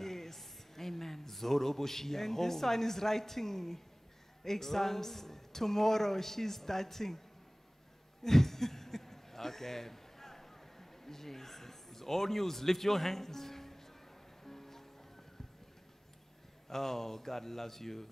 Yes. Amen. Zoroboshia. And Oh. this one is writing exams. Oh. Tomorrow she's starting. Okay. Jesus. It's all news. Lift your hands. Oh, God loves you.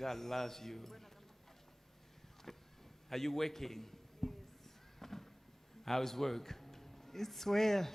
God loves you. Are you working? How is work? It's well.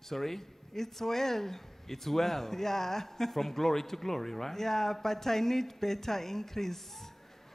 Sorry? It's well. It's well. Yeah. From glory to glory, right? Yeah, but I need better increase.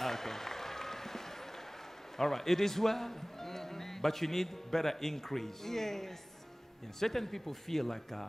Okay. All right. It is well, but you need better increase. Yes. Yeah, certain people feel like uh,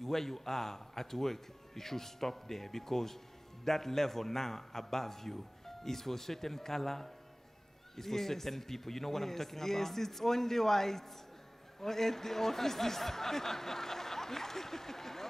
where you are at work, you should stop there because that level now above you is for certain color, is for Yes. certain people. You know what I'm talking yes, about? Yes, it's only white. Or at the offices. Now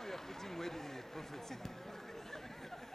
you're putting weight in the prophecy.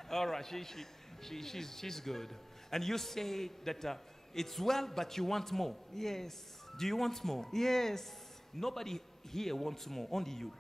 All right, she, she, she, she's, she's good. And you say that uh, it's well, but you want more. yes. Do you want more? Yes. Nobody here wants more, only you.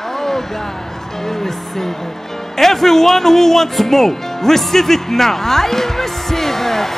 Oh God, we receive it. Everyone who wants more, receive it now. I receive it.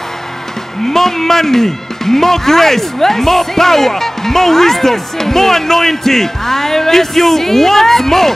More money, more grace, more power, it. more wisdom, more anointing. I receive If you want it. more,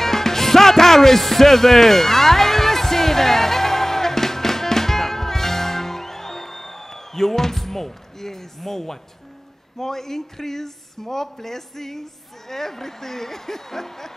shout I receive it. I You want more. Yes. More what? More increase, more blessings, everything.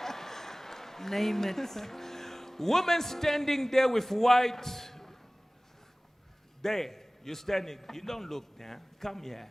Name it. Woman standing there with white. There, you're standing. You don't look there. Come here.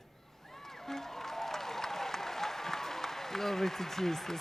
Glory to Jesus.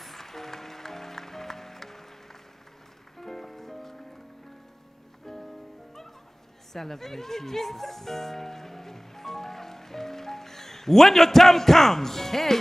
Celebrate Jesus. When your time comes, Hey!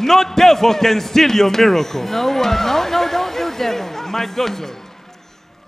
no devil can steal your miracle. No one. No, no, don't do devil. My daughter,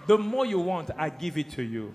the more you want, I give it to you.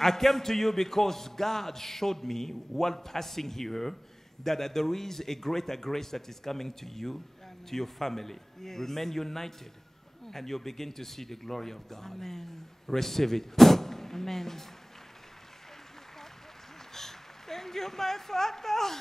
I came to you because God showed me while passing here that uh, there is a greater grace that is coming to you, to your family. Yes. Remain united, and you'll begin to see the glory of God. Amen. Receive it. Amen. Thank you, my Father.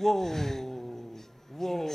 Whoa, whoa.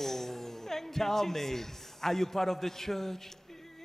Thank you, Tell me, Jesus. are you part of the church?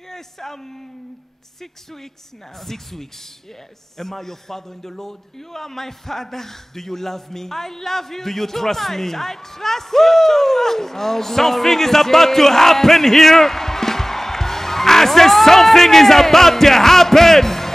Yes, I'm six weeks now. Six weeks. Yes. Am I your father in the Lord? You are my Father. Do you love me? I love you. Do you too trust much. me? I trust you too much. Oh, Something is to about to Jesus. happen here. I said something is about to happen.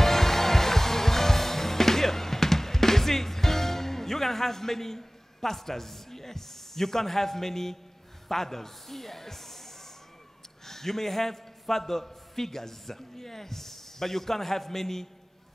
Have many pastors. Yes. You can have many fathers. Yes. You may have father figures, Yes. but you can't have many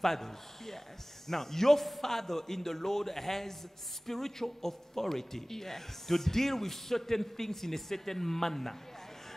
fathers. Yes. Now, your father in the Lord has spiritual authority Yes. to deal with certain things in a certain manner.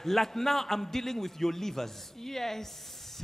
Like now, I'm dealing with your livers. Yes.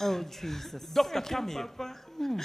Oh, Jesus. Doctor, Thank come you, here. Papa. Hmm.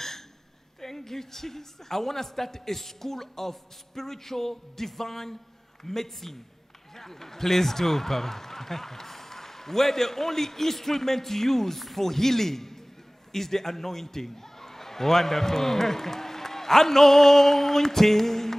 Thank you, Jesus. I want to start a school of spiritual divine medicine Please do, Papa. where the only instrument used for healing is the anointing. Wonderful. Anointing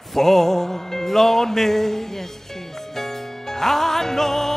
fall on me. Yes, Jesus. Anointing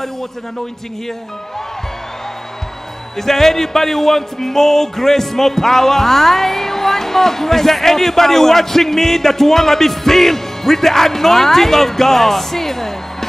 anybody wants an anointing here? Is there anybody who wants more grace, more power? I want more grace. Is there anybody power. watching me that want to be filled with the anointing I of God? Receive it.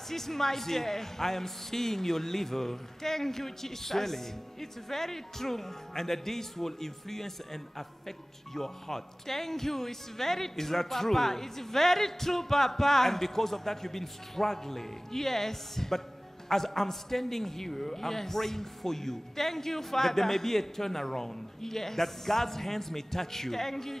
It's my See, day. I am seeing your liver, Thank you, Jesus. Swelling. It's very true. and that this will influence and affect your heart. Thank you. It's very Is true, that Papa. true? It's very true, Papa. And because of that, you've been struggling. yes. But as I'm standing here, I'm praying for you Thank you, Father. that there may be a turnaround, yes. that God's hands may touch you, Thank you,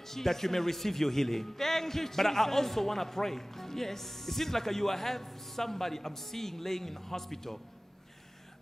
Jesus. that you may receive your healing. Thank you, Jesus. But I also want to pray. Yes. It seems like you have somebody I'm seeing laying in the hospital.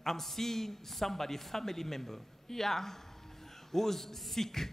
I'm seeing somebody, family member, Yeah. who's sick.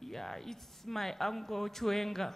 Yeah. It's my uncle Chiwenga.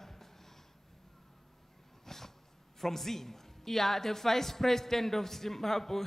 from Zim. Yeah, the vice president of Zimbabwe.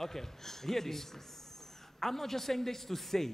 Okay, hear this. I'm not just saying this to say,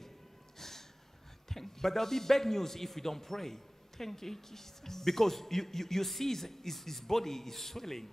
Thank you. but there'll be bad news if we don't pray. Thank you, Jesus. Because you, you, you see his, his, his body is swelling.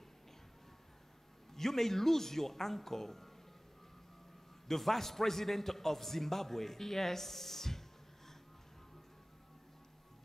You may lose your uncle, the vice president of Zimbabwe. Yes.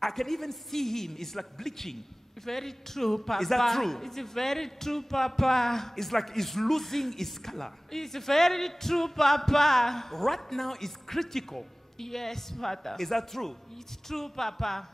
I can even see him. It's like bleaching. Very true, Papa. Is that true? It's very true, Papa. It's like he's losing his color. It's very true, Papa. Right now, it's critical. Yes, Father. Is that true? It's true, Papa.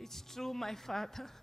It's true, my Father.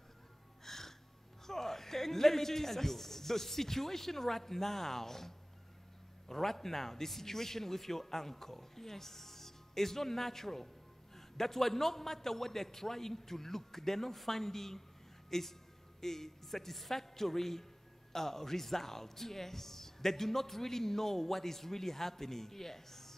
Oh, thank Let you, me Jesus. tell you, the situation right now, right now, the situation with your uncle Yes. is not natural. That's why no matter what they're trying to look, they're not finding a, a satisfactory uh, result. Yes. They do not really know what is really happening Yes.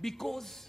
because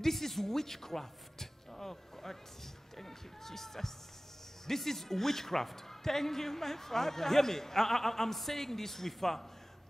this is witchcraft. Oh, Thank you, Jesus. This is witchcraft. Thank you, my Father. Hear me. I, I'm saying this with uh,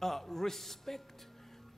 uh, respect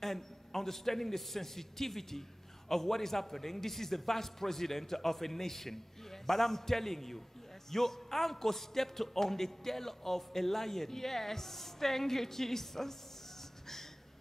and understanding the sensitivity of what is happening. This is the vice president of a nation. Yes. But I'm telling you, Yes. your uncle stepped on the tail of a lion. Yes. Thank you, Jesus.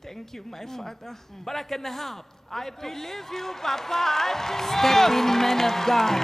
Thank you, my Father. But I can help. I believe you, Papa. I Step in, man of God.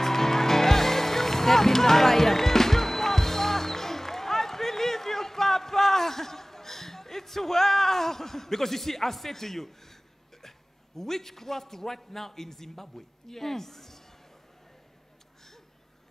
Step in the fire. believe you, Papa. I believe you, Papa. It's well. Because you see, I say to you, witchcraft right now in Zimbabwe Yes.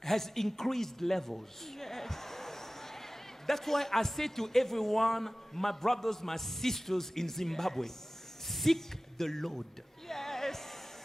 has increased levels. Yes. That's why I say to everyone, my brothers, my sisters in Zimbabwe, seek the Lord.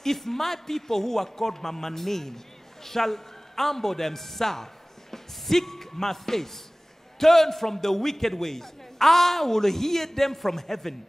If my people who are called by my name shall humble themselves, seek my face, turn from the wicked ways, I will hear them from heaven.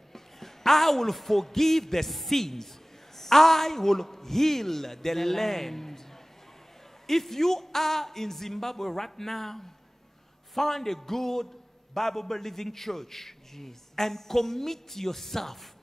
I will forgive their sins. I will heal the, land. If you are in Zimbabwe right now, find a good Bible believing church Jesus. and commit yourself.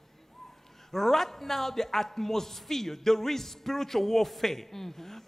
Right now, the atmosphere, there is spiritual warfare,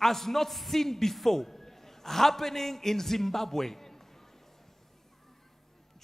as not seen before, happening in Zimbabwe.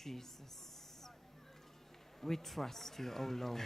Jesus. We trust you, oh Lord.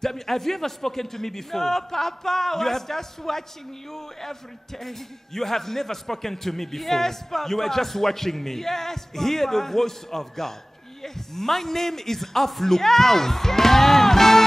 Tell me, have you ever spoken to me before? No, Papa, I You was have- just watching you every day. You have never spoken to me before. Yes, Papa. You were just watching me. Yes, Papa. Hear the voice of God. Yes. My name is Alph Lukau. Yes.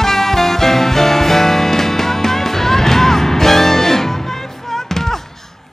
Amen. My father.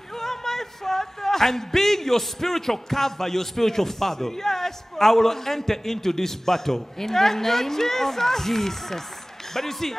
You are my father. And being your spiritual cover, your spiritual father, Yes, I will enter into this battle. In the Thank you, name of Jesus. Jesus. But you see,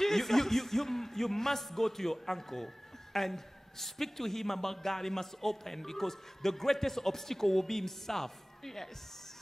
you, you, you, you, you, you must go to your uncle and speak to him about God. He must open because the greatest obstacle will be himself. Yes.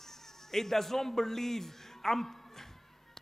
He does not believe. I'm,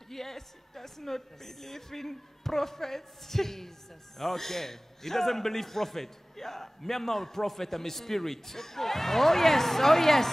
Yes, he does not believe in prophets. Jesus. okay. He doesn't believe prophet. yeah. Me, I'm not a prophet. I'm a spirit. Oh, yes. Oh, yes.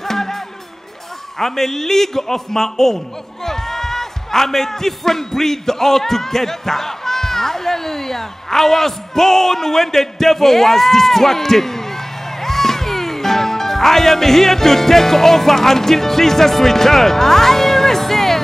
Hallelujah. I'm a league of my own. Yes, Papa. I'm a different breed altogether. Hallelujah. I was born when the devil was distracted. Hey. I am here to take over until Jesus returns. I receive.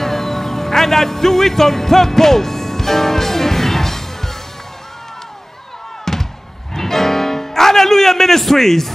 And I do it on purpose. Hallelujah Ministries.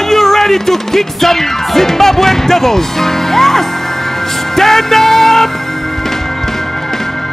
Are you ready to kick some Zimbabwean devils? Yes. Stand up!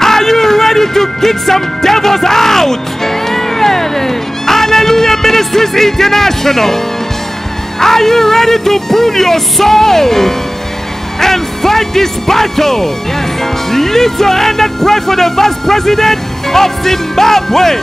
Are you ready to kick some devils out? Ready. Hallelujah Ministries International. Are you ready to pull your soul and fight this battle? Yes. Lift your hand and pray for the vice president of Zimbabwe.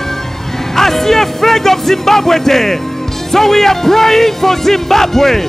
I see a flag of Zimbabwe there. So we are praying for Zimbabwe.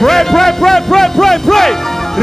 Pray, pray, pray, pray, pray, pray.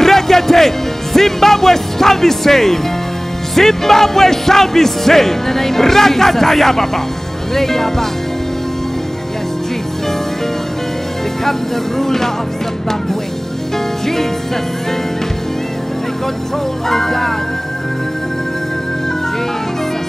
Regete. Zimbabwe shall be saved. Zimbabwe shall be saved. In the name of Rakataya Yes, Jesus. Become the ruler of Zimbabwe. Jesus. Take control, oh God. Jesus.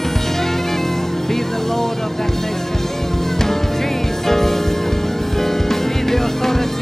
Be the Lord of that nation.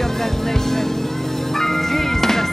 Of that nation. Jesus.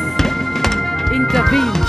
Intervene.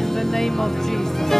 In the name of Jesus.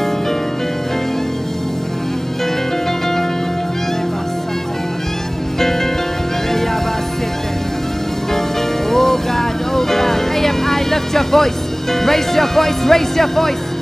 Oh God, oh God. AMI, lift your voice. Raise your voice, raise your voice.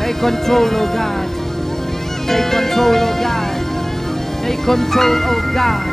Take control, oh God. Take control, oh God. Take control, oh God.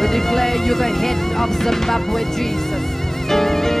We declare you the head of Zimbabwe, Jesus.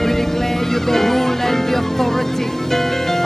We declare you the rule and the authority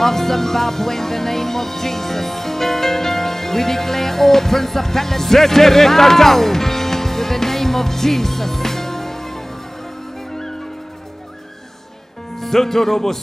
of Zimbabwe in the name of Jesus. We declare all principalities bow to the name of Jesus. Zotorobo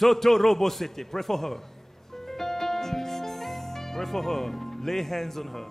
sete. Sotorobo sete. Pray for her. Pray for her. Lay hands on her.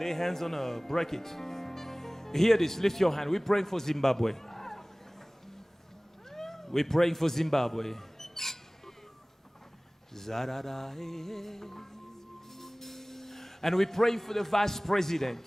Lay hands on her. Break it. Hear this. Lift your hand. We're praying for Zimbabwe. We're praying for Zimbabwe. And we're praying for the vice president.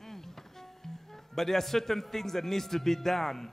Mm. But there are certain things that needs to be done.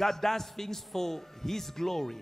God does things for his glory.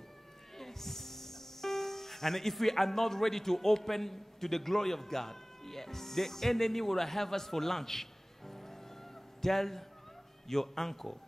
And if we are not ready to open to the glory of God, Yes. the enemy will have us for lunch. Tell your uncle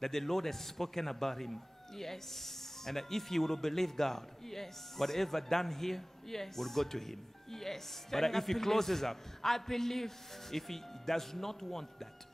that the Lord has spoken about him. Yes. And that if he will believe God, Yes. whatever done here Yes. will go to him. Yes. But Then I if he believe. closes up, I believe. if he does not want that,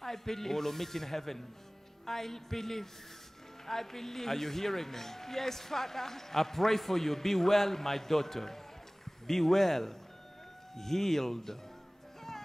I we believe. will meet in heaven. I believe. I believe. Are you hearing me? Yes, Father. I pray for you. Be well, my daughter. Be well, healed,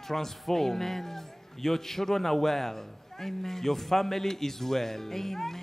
transformed. Amen. Your children are well. Amen. Your family is well. Amen.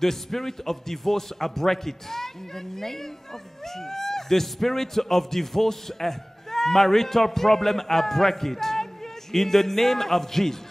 The spirit of divorce, I break it. In the name of Jesus. The spirit of divorce, uh, marital problem, I break it. In the name of Jesus.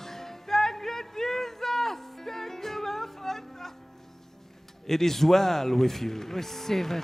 It is well with you. Receive it.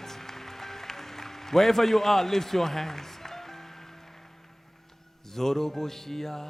Wherever you are, lift your hands. Zoroboshia.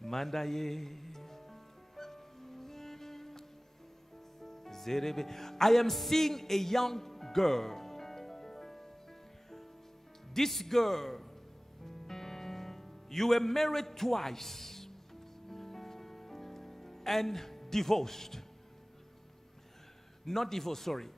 Mandaye. Zerebe. I am seeing a young girl. This girl, you were married twice and divorced. Not divorced, sorry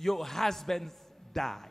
your husband died.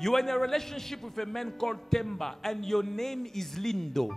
You are in a relationship with a man called Temba, and your name is Lindo.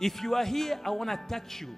If you are here, I want to touch you.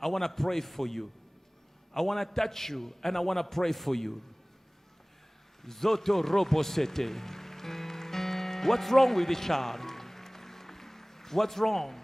I want to pray for you. I want to touch you, and I want to pray for you. Zoto Robosete. What's wrong with the child? What's wrong?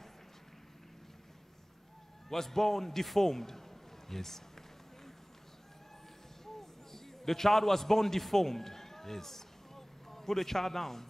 Was born deformed. Yes. The child was born deformed. Yes. Put the child down.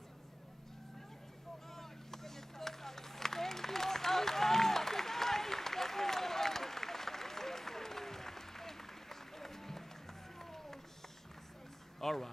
All right.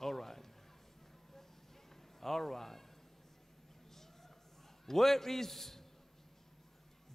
All right. All right. Where is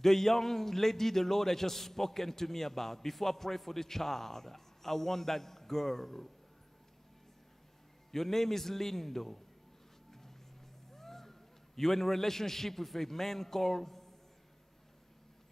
the young lady the Lord has just spoken to me about? Before I pray for the child, I want that girl. Your name is Lindo. You're in relationship with a man called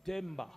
Temba.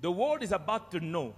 The world is about to know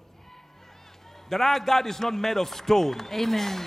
that our God is not made of stone. Amen.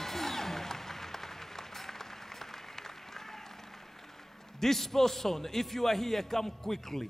This person, if you are here, come quickly.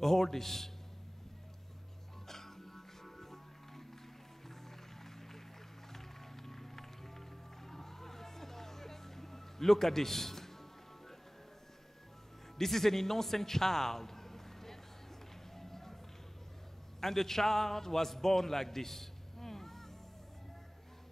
Hold this. Look at this. This is an innocent child. And the child was born like this. Hmm.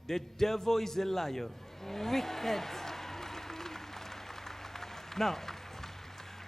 The devil is a liar. Wicked. Now,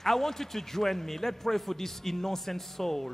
I want you to join me. Let's pray for this innocent soul.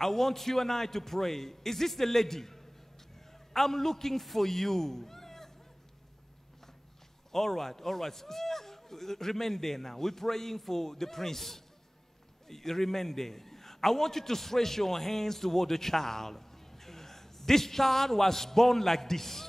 I want you and I to pray. Is this the lady? I'm looking for you. All right, all right. Remain there now. We're praying for the prince. Remain there. I want you to stretch your hands toward the child. This child was born like this,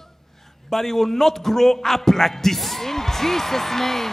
but he will not grow up like this. In Jesus' name.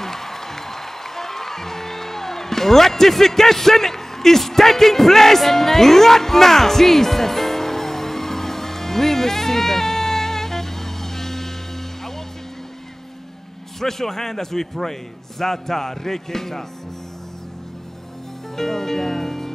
Rectification is taking place In the name right now. Jesus. We receive it. I want you to stretch your hand as we pray. Zata reketa. Oh God.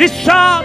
This child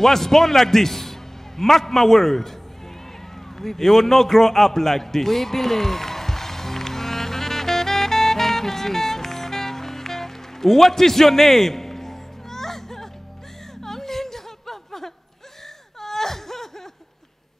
was born like this. Mark my word. He will not grow up like this. we believe. Thank you, Jesus. What is your name? I'm Linda, Papa.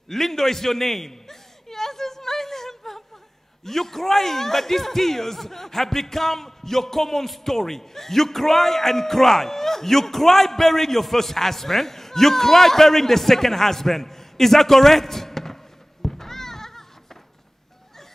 Lindo is your name. yes, it's my name, Papa. You're crying, but these tears have become your common story. You cry and cry. You cry burying your first husband. You cry burying the second husband. Is that correct?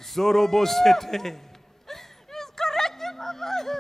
Zorobo sete. It's correct, Papa.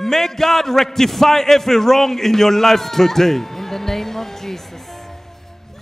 May God rectify every wrong in your life today. In the name of Jesus.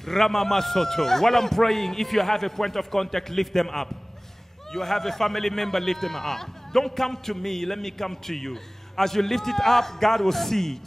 Ramama Soto. While I'm praying, if you have a point of contact, lift them up. You have a family member, lift them up. Don't come to me, let me come to you. As you lift it up, God will see it.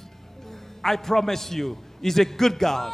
I promise you, He's a good God.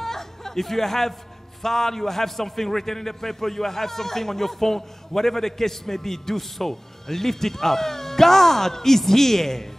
If you have thought, you have something written in the paper, you have something on your phone, whatever the case may be, do so. Lift it up. God is here.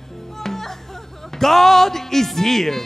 God is here.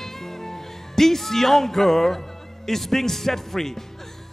This young girl is being set free.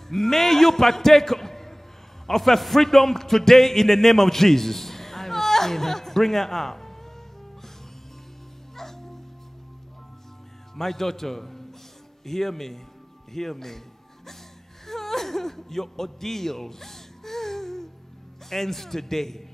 May you partake of a freedom today in the name of Jesus. I receive it. Bring her out. My daughter, hear me, hear me. Your ordeals ends today.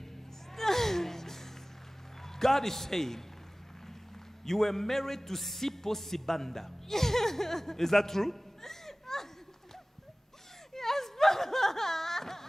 God is saying, you were married to Sipo Sibanda. Is that true?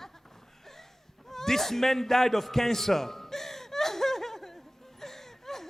This man died of cancer.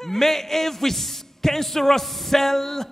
May every cancerous cell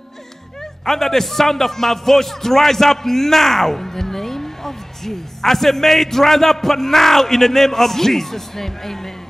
under the sound of my voice rise up now. In the name of Jesus. I say, may it dry up now in the name of Jesus. Jesus' name, amen.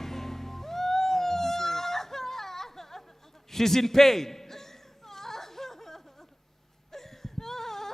She's in pain.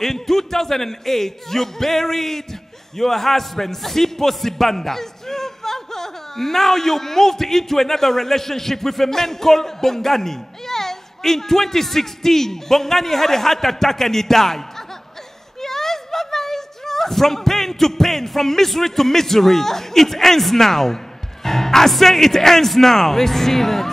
In 2008, you buried your husband, Sipo Sibanda. It's true, Papa. Now you moved into another relationship with a man called Bongani. Yes, In 2016, Bongani had a heart attack and he died. yes, Papa, it's true. From pain to pain, from misery to misery, it ends now. I say it ends now. Receive it.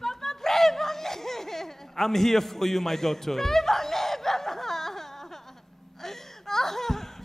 Papa, pray for me. I'm here for you, my daughter. Pray for me,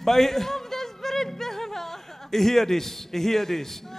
Hear this, hear this.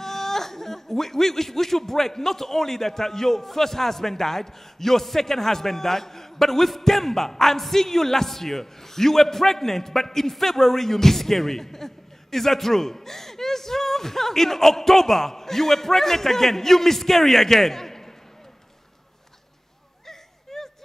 We, we, we should break not only that uh, your first husband died, your second husband died, but with Temba, I'm seeing you last year. You were pregnant, but in February you miscarried. Is that true? It's true. Brother. In October, you were pregnant again. You miscarry again. It's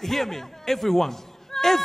true. Hear me, everyone.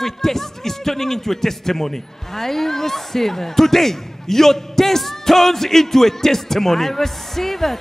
Every test is turning into a testimony. I receive it. Today, your test turns into a testimony. I receive it.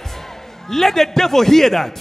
Let the devil hear that.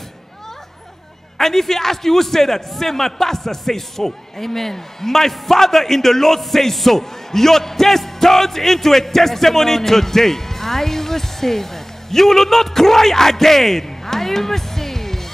And if he asks you who said that, say, My pastor says so. Amen. My father in the Lord says so. Your test turns into a testimony, Testimony. today. I receive it. You will not cry again. I receive.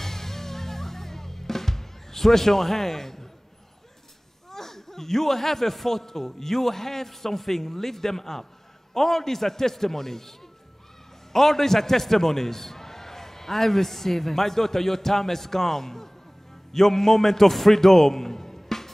Stretch your hand. You have a photo. You have something. Lift them up. All these are testimonies. All these are testimonies. I receive it. My daughter, your time has come. Your moment of freedom.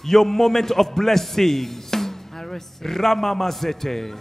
Your moment of blessings. I receive. Ramamazete.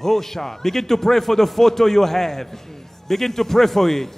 Hosha. Begin to pray for the photo you have. Begin to pray for it.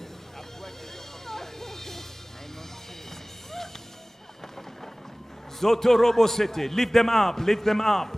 Zotorobo City. Lift them up. Lift them up.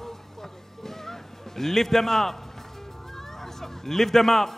Lift them up. Lift them up.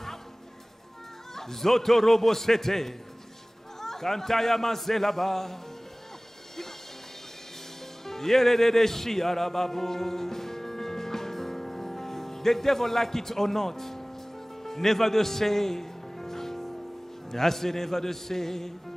Zotorobo City. Kantaya Mazelaba. Yerede Shiarababu. The devil like it or not. Never the same. Say never the same.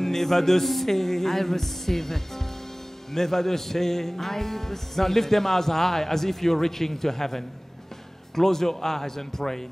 Never the same. I receive it. Never the same. I receive Now lift it. them as high as if you're reaching to heaven. Close your eyes and pray.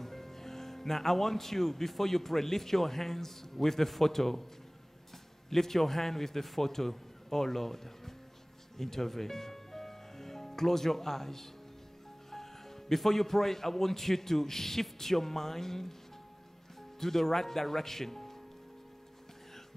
Now I want you, before you pray, lift your hands with the photo. Lift your hand with the photo. Oh Lord, intervene. Close your eyes. Before you pray, I want you to shift your mind to the right direction.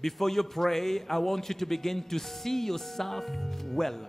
Before you pray, I want you to begin to see yourself well.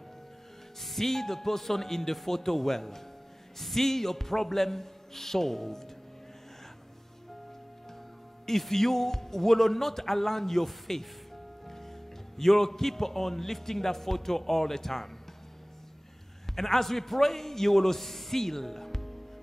See the person in the photo well. See your problem solved. If you will not align your faith, you'll keep on lifting that photo all the time. And as we pray, you will seal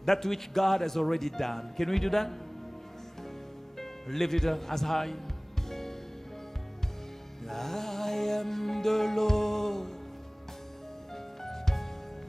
that which God has already done. Can we do that? Lift it up as high. I am the Lord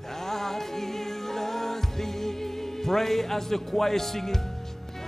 that healeth thee. Pray as the choir is singing. I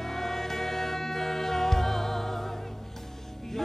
am the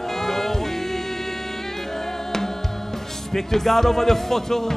Lord, Speak to God over the photo.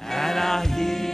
And I hear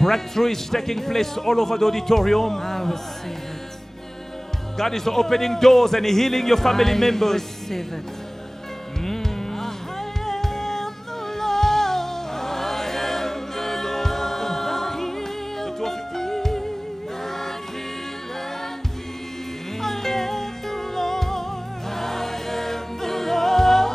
breakthrough is taking place all over the auditorium. I receive it. God is opening doors and healing your family I members. receive it.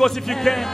Ghost if you can.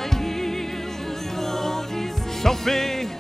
Something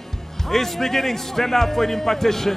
is beginning. Stand up for an impartation.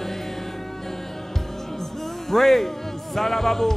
Pray. Zalababu.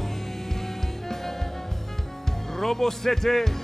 Robosete. What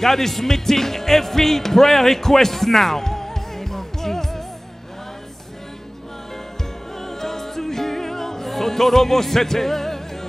God is meeting every prayer request now. Name of Jesus.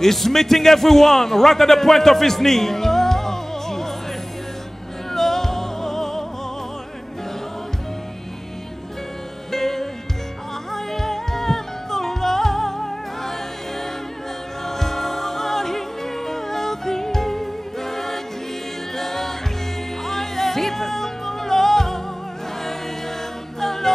Is meeting everyone right at the point of his need.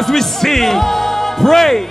As we sing. Pray.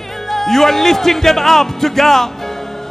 You are lifting them up to God,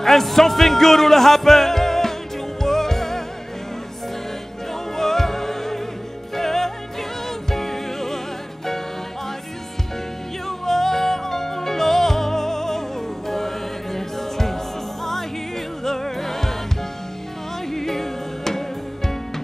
and something good will happen.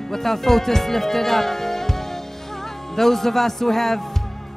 With our photos lifted up, those of us who have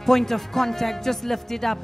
point of contact, just lift it up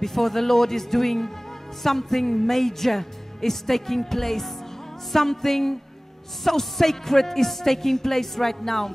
before the Lord is doing something major is taking place. Something so sacred is taking place right now.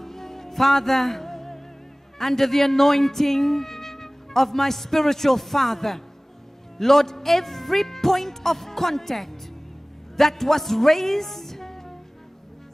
Father, under the anointing of my spiritual father, Lord, every point of contact that was raised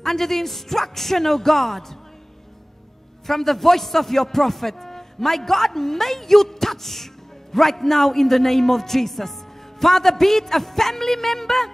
under the instruction, of God, from the voice of your prophet, my God, may you touch right now in the name of Jesus. Father, be it a family member,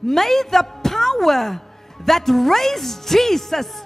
may the power that raised Jesus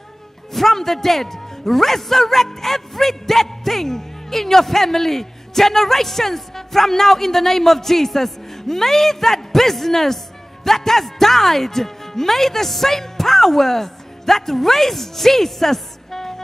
from the dead resurrect every dead thing in your family, generations from now in the name of Jesus. May that business that has died, may the same power that raised Jesus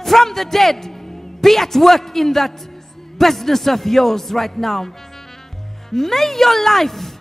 from the dead be at work in that business of yours right now. May your life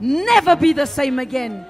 never be the same again.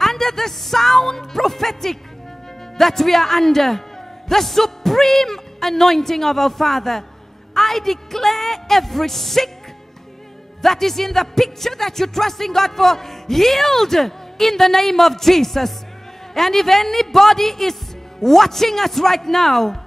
Under the sound prophetic that we are under, the supreme anointing of our Father, I declare every sick that is in the picture that you're trusting God for healed in the name of Jesus. And if anybody is watching us right now,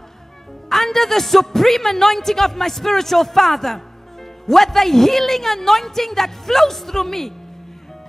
under the supreme anointing of my spiritual father, with the healing anointing that flows through me,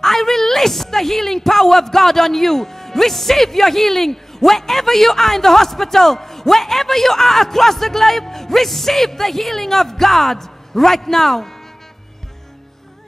I release the healing power of God on you. Receive your healing wherever you are in the hospital, wherever you are across the globe. Receive the healing of God right now.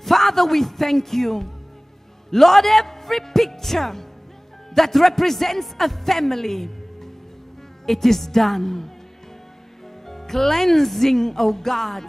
Father, we thank you. Lord, every picture that represents a family, it is done. Cleansing, oh God,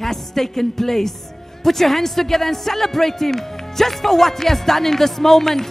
has taken place. Put your hands together and celebrate Him just for what He has done in this moment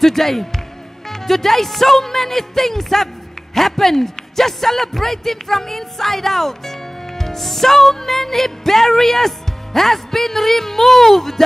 today. Today, so many things have happened. Just celebrate Him from inside out. So many barriers has been removed.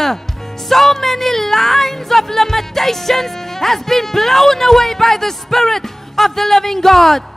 So many lines of limitations has been blown away by the Spirit of the living God.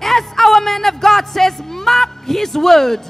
As our man of God says, mark his word.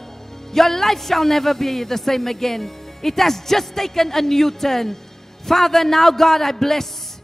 Your life shall never be the same again. It has just taken a new turn. Father, now God, I bless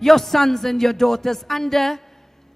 your sons and your daughters under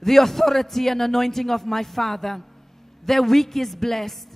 the authority and anointing of my Father. Their week is blessed.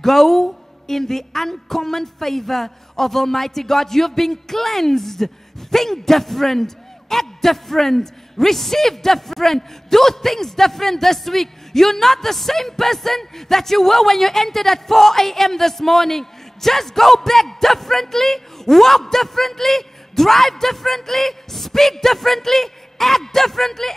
Go in the uncommon favor of Almighty God. You've been cleansed. Think different, act different, receive different, do things different this week. You're not the same person that you were when you entered at 4 a.m. this morning. Just go back differently, walk differently, drive differently, speak differently, act differently,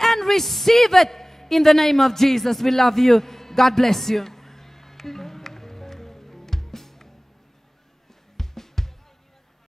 and receive it in the name of Jesus. We love you. God bless you.